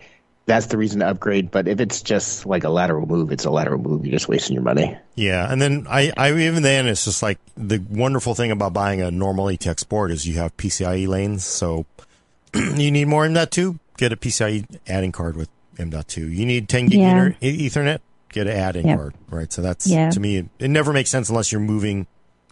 that's the reason to upgrade. But if it's just like a lateral move, it's a lateral move. You're just wasting your money. Yeah, and then I, I even then it's just like the wonderful thing about buying a normal ATX board is you have PCIe lanes. So you need more M.2, get a PCIe adding card with M.2. You need 10 gig yeah. Ethernet, get an add-in yep. card, right? So that's yeah. to me, it, it never makes sense unless you're moving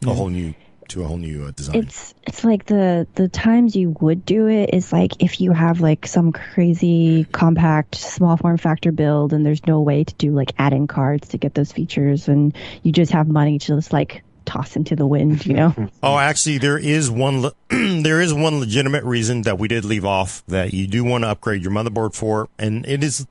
a whole new to a whole new uh, design. It's it's like the the times you would do it is like if you have like some crazy compact small form factor build and there's no way to do like add-in cards to get those features and you just have money to just like toss into the wind, you know. oh, actually, there is one. Le- there is one legitimate reason that we did leave off that you do want to upgrade your motherboard for, and it is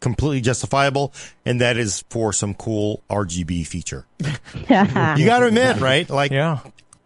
completely justifiable, and that is for some cool RGB feature. you got to admit, right? Like, yeah.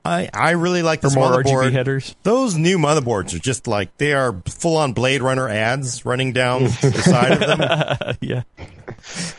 I, I really like this more motherboard. RGB headers. Those new motherboards are just like they are full on Blade Runner ads running down the side of them. yeah.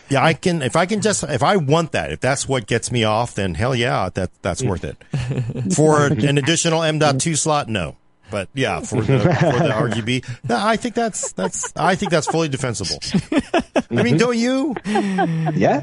Yeah, I can if I can just if I want that, if that's what gets me off, then hell yeah, that that's worth it. For an additional M.2 slot, no. But yeah, for the for the RGB, no, I think that's that's I think that's fully defensible. I mean, don't you? Yeah.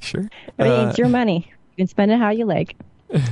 sure. I mean, it's uh, your money. You can spend it how you like.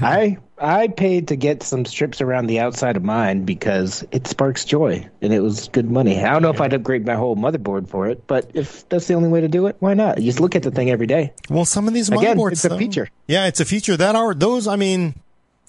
I I paid to get some strips around the outside of mine because it sparks joy and it was good money. I don't know if I'd upgrade my whole motherboard for it, but if that's the only way to do it, why not? You just look at the thing every day. Well, some of these motherboards, Again, it's a though, feature. Yeah, it's a feature that are those. I mean,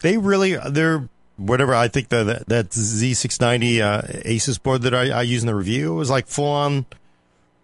they really they're whatever. I think the that, that Z690 uh, Asus board that I, I use in the review was like full on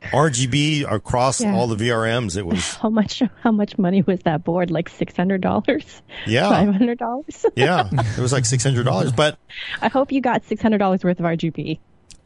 RGB across yeah. all the VRMs. It was how much? How much money was that board? Like six hundred dollars? Yeah, five hundred dollars. yeah, it was like six hundred dollars. But I hope you got six hundred dollars worth of RGB.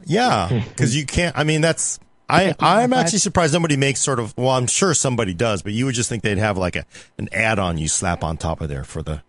Yeah, because you can't. I mean, that's. I I'm actually surprised nobody makes sort of. Well, I'm sure somebody does, but you would just think they'd have like a an add on you slap on top of there for the.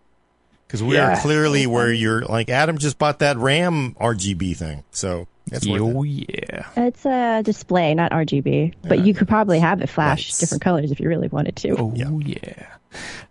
Because we yeah. are clearly where you're like Adam just bought that RAM RGB thing, so that's oh yeah. It's a display, not RGB, but you could probably have it flash Lights. different colors if you really wanted to. Oh yeah. yeah.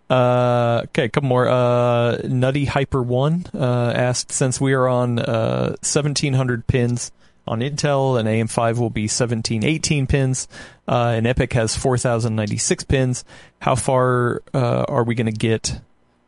Uh, okay, a couple more. Uh, Nutty Hyper One uh, asked, since we are on uh, 1700 pins on Intel, and AM5 will be 1718 pins, uh, and EPYC has 4096 pins. How far uh, are we going to get?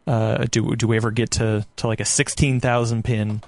Uh, do do we ever get to to like a 16,000 pin?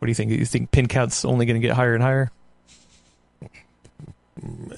What do you think? Do you think pin count's only going to get higher and higher?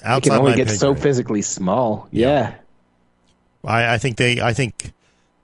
Outside it can only get so physically small. Yeah. I, I think they. I think.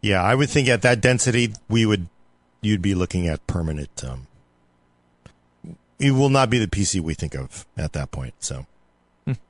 Yeah, I would think at that density we would you'd be looking at permanent. Um, it will not be the PC we think of at that point. So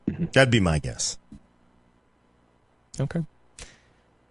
that'd be my guess. Okay.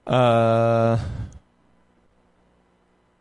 Uh,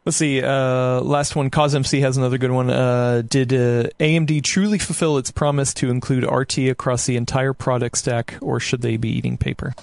let's see. Uh, last one. CosMC has another good one. Uh, did uh, AMD truly fulfill its promise to include RT across the entire product stack, or should they be eating paper?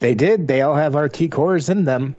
They did. They all have RT cores in them.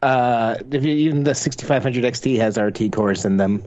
Uh, even the 6500 XT has RT cores in them.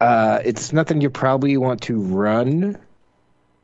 Uh, it's nothing you probably want to run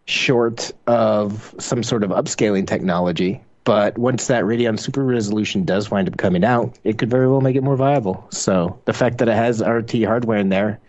short of some sort of upscaling technology. But once that Radeon Super Resolution does wind up coming out, it could very well make it more viable. So the fact that it has RT hardware in there,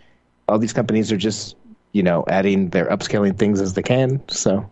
all these companies are just, you know, adding their upscaling things as they can. So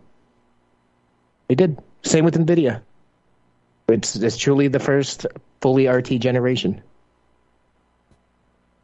they did. Same with NVIDIA. It's it's truly the first fully RT generation.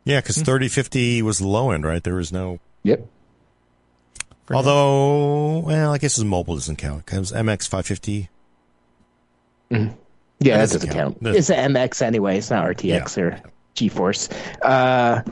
Yeah, because hmm. 3050 was low end, right? There was no. Yep. Although, well, I guess his mobile doesn't count because MX 550. Yeah, That that doesn't doesn't count. count. It's an MX anyway. It's not RTX Yeah. or GeForce. Uh,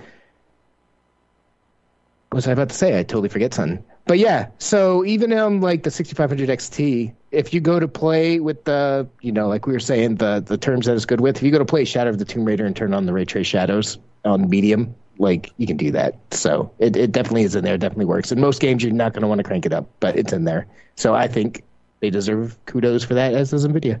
what was I about to say? I totally forget something. But yeah, so even on like the 6500 XT, if you go to play with the, you know, like we were saying, the the terms that it's good with, if you go to play Shadow of the Tomb Raider and turn on the ray trace shadows on medium, like you can do that. So it, it definitely is in there. It definitely works. In most games, you're not going to want to crank it up, but it's in there. So I think they deserve kudos for that, as does Nvidia.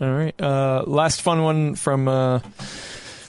All right. Uh, last fun one from uh,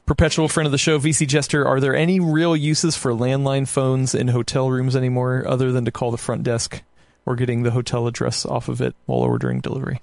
perpetual friend of the show, VC Jester. Are there any real uses for landline phones in hotel rooms anymore, other than to call the front desk or getting the hotel address off of it while ordering delivery?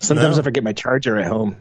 Sometimes No. I forget my charger at home.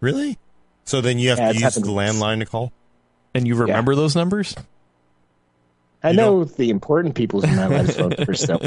Really? So then you have Yeah, to use happened the landline to call? And you remember those numbers? I You know the important people's in my life phone for stuff.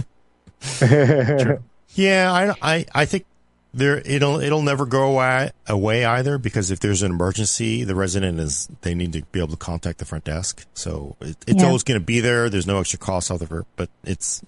Yeah, I, I, I think there it'll it'll never go away, away either because if there's an emergency, the resident is they need to be able to contact the front desk. So it, it's Yeah. always going to be there. There's no extra cost out of it, but it's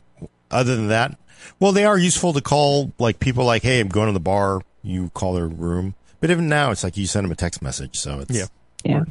other than that. Well, they are useful to call like people like, hey, I'm going to the bar. You call their room, but even now it's like you send them a text message. So it's Yeah. Yeah.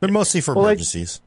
but mostly for Well, like- emergencies.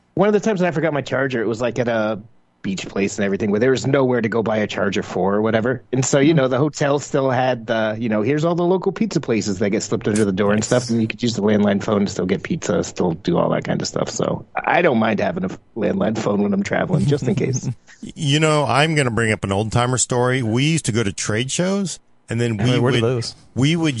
One of the times when I forgot my charger, it was like at a beach place and everything where there was nowhere to go buy a charger for or whatever. And so, you mm-hmm. know, the hotel still had the, you know, here's all the local pizza places that get slipped under the door and stuff. And you could use the landline phone to still get pizza, still do all that kind of stuff. So I don't mind having a landline phone when I'm traveling, just in case. You know, I'm going to bring up an old timer story. We used to go to trade shows, and then we would those? we would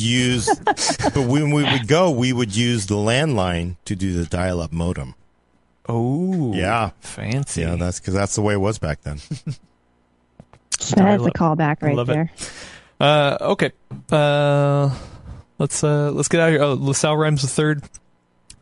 use, but when we would go, we would use the landline to do the dial-up modem. Oh, Yeah. fancy. Yeah, that's because that's the way it was back then. That's a callback right Love it. there. Uh, okay. Uh, let's uh, let's get out of here. Oh, LaSalle Rhymes the third.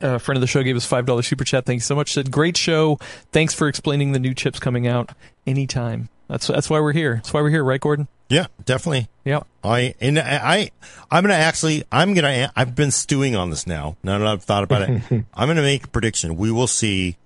Uh, friend of the show gave us five dollars super chat. Thank you so much. Said great show. Thanks for explaining the new chips coming out. Anytime. That's that's why we're here. That's why we're here, right, Gordon? Yeah, definitely. Yeah. I and I I'm gonna actually I'm gonna I've been stewing on this now. Now that I've thought about it, I'm gonna make a prediction. We will see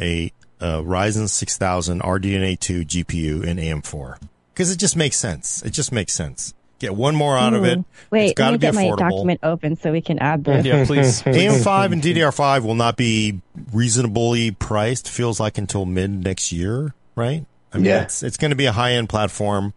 a, uh Ryzen 6000 RDNA 2 GPU in AM4 because it just makes sense. It just makes sense. Get one more out of it. Wait, it's got let to me be get my document open so we can add this. Yeah, please. AM5 and DDR5 will not be reasonably priced. Feels like until mid next year, right? I mean, Yeah. it's it's going to be a high end platform.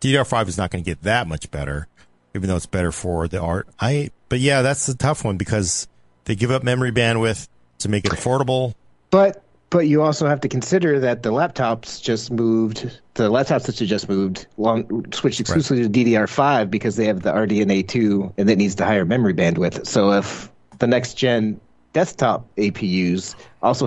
DDR5 is not going to get that much better, even though it's better for the art. I, but yeah, that's the tough one because they give up memory bandwidth to make it affordable. But but you also have to consider that the laptops just moved. The laptops that you just moved long, switched exclusively to DDR5 because they have the RDNA 2 and it needs the higher memory bandwidth. So if the next gen desktop APUs also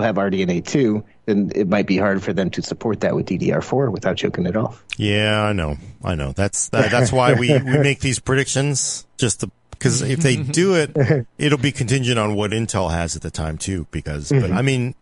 have RDNA 2, then it might be hard for them to support that with DDR4 without choking it off. Yeah, I know, I know. That's that, that's why we we make these predictions just because if they do it, it'll be contingent on what Intel has at the time too. Because, but mm-hmm. I mean,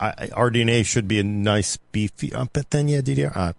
I, I- RDNA should be a nice beefy, uh, but then yeah, DDR. Uh,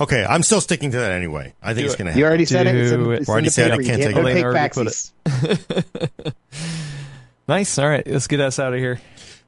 okay, I'm still sticking to that anyway. I think Do it's gonna happen. You already said it. It's in, Do it. it's Already said I paper. You can't take it. opaque Already put faxies. Nice. All right, let's get us out of here.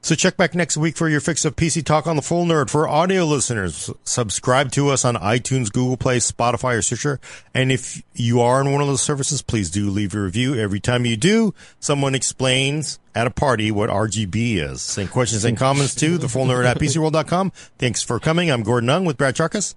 So check back next week for your fix of PC Talk on the Full Nerd. For audio listeners, subscribe to us on iTunes, Google Play, Spotify, or Stitcher. And if you are on one of those services, please do leave a review. Every time you do, someone explains at a party what RGB is. Send questions and comments to the full nerd at PCWorld.com. Thanks for coming. I'm Gordon Ung with Brad Chacos.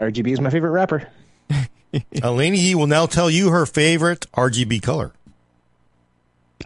RGB is my favorite rapper. Alaina Yee will now tell you her favorite RGB color.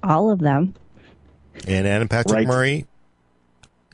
All of them. And Adam Patrick right. Murray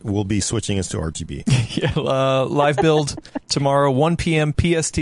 will be switching us to RGB. yeah, uh, live build tomorrow, 1 p.m. PST.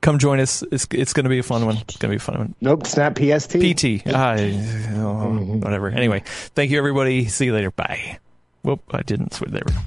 Come join us. It's, it's going to be a fun one. It's going to be a fun one. Nope, it's not PST. PT. Ah, oh, whatever. Anyway, thank you, everybody. See you later. Bye. Whoop, I didn't switch. There we go.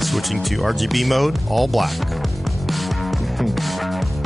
Switching to RGB mode, all black.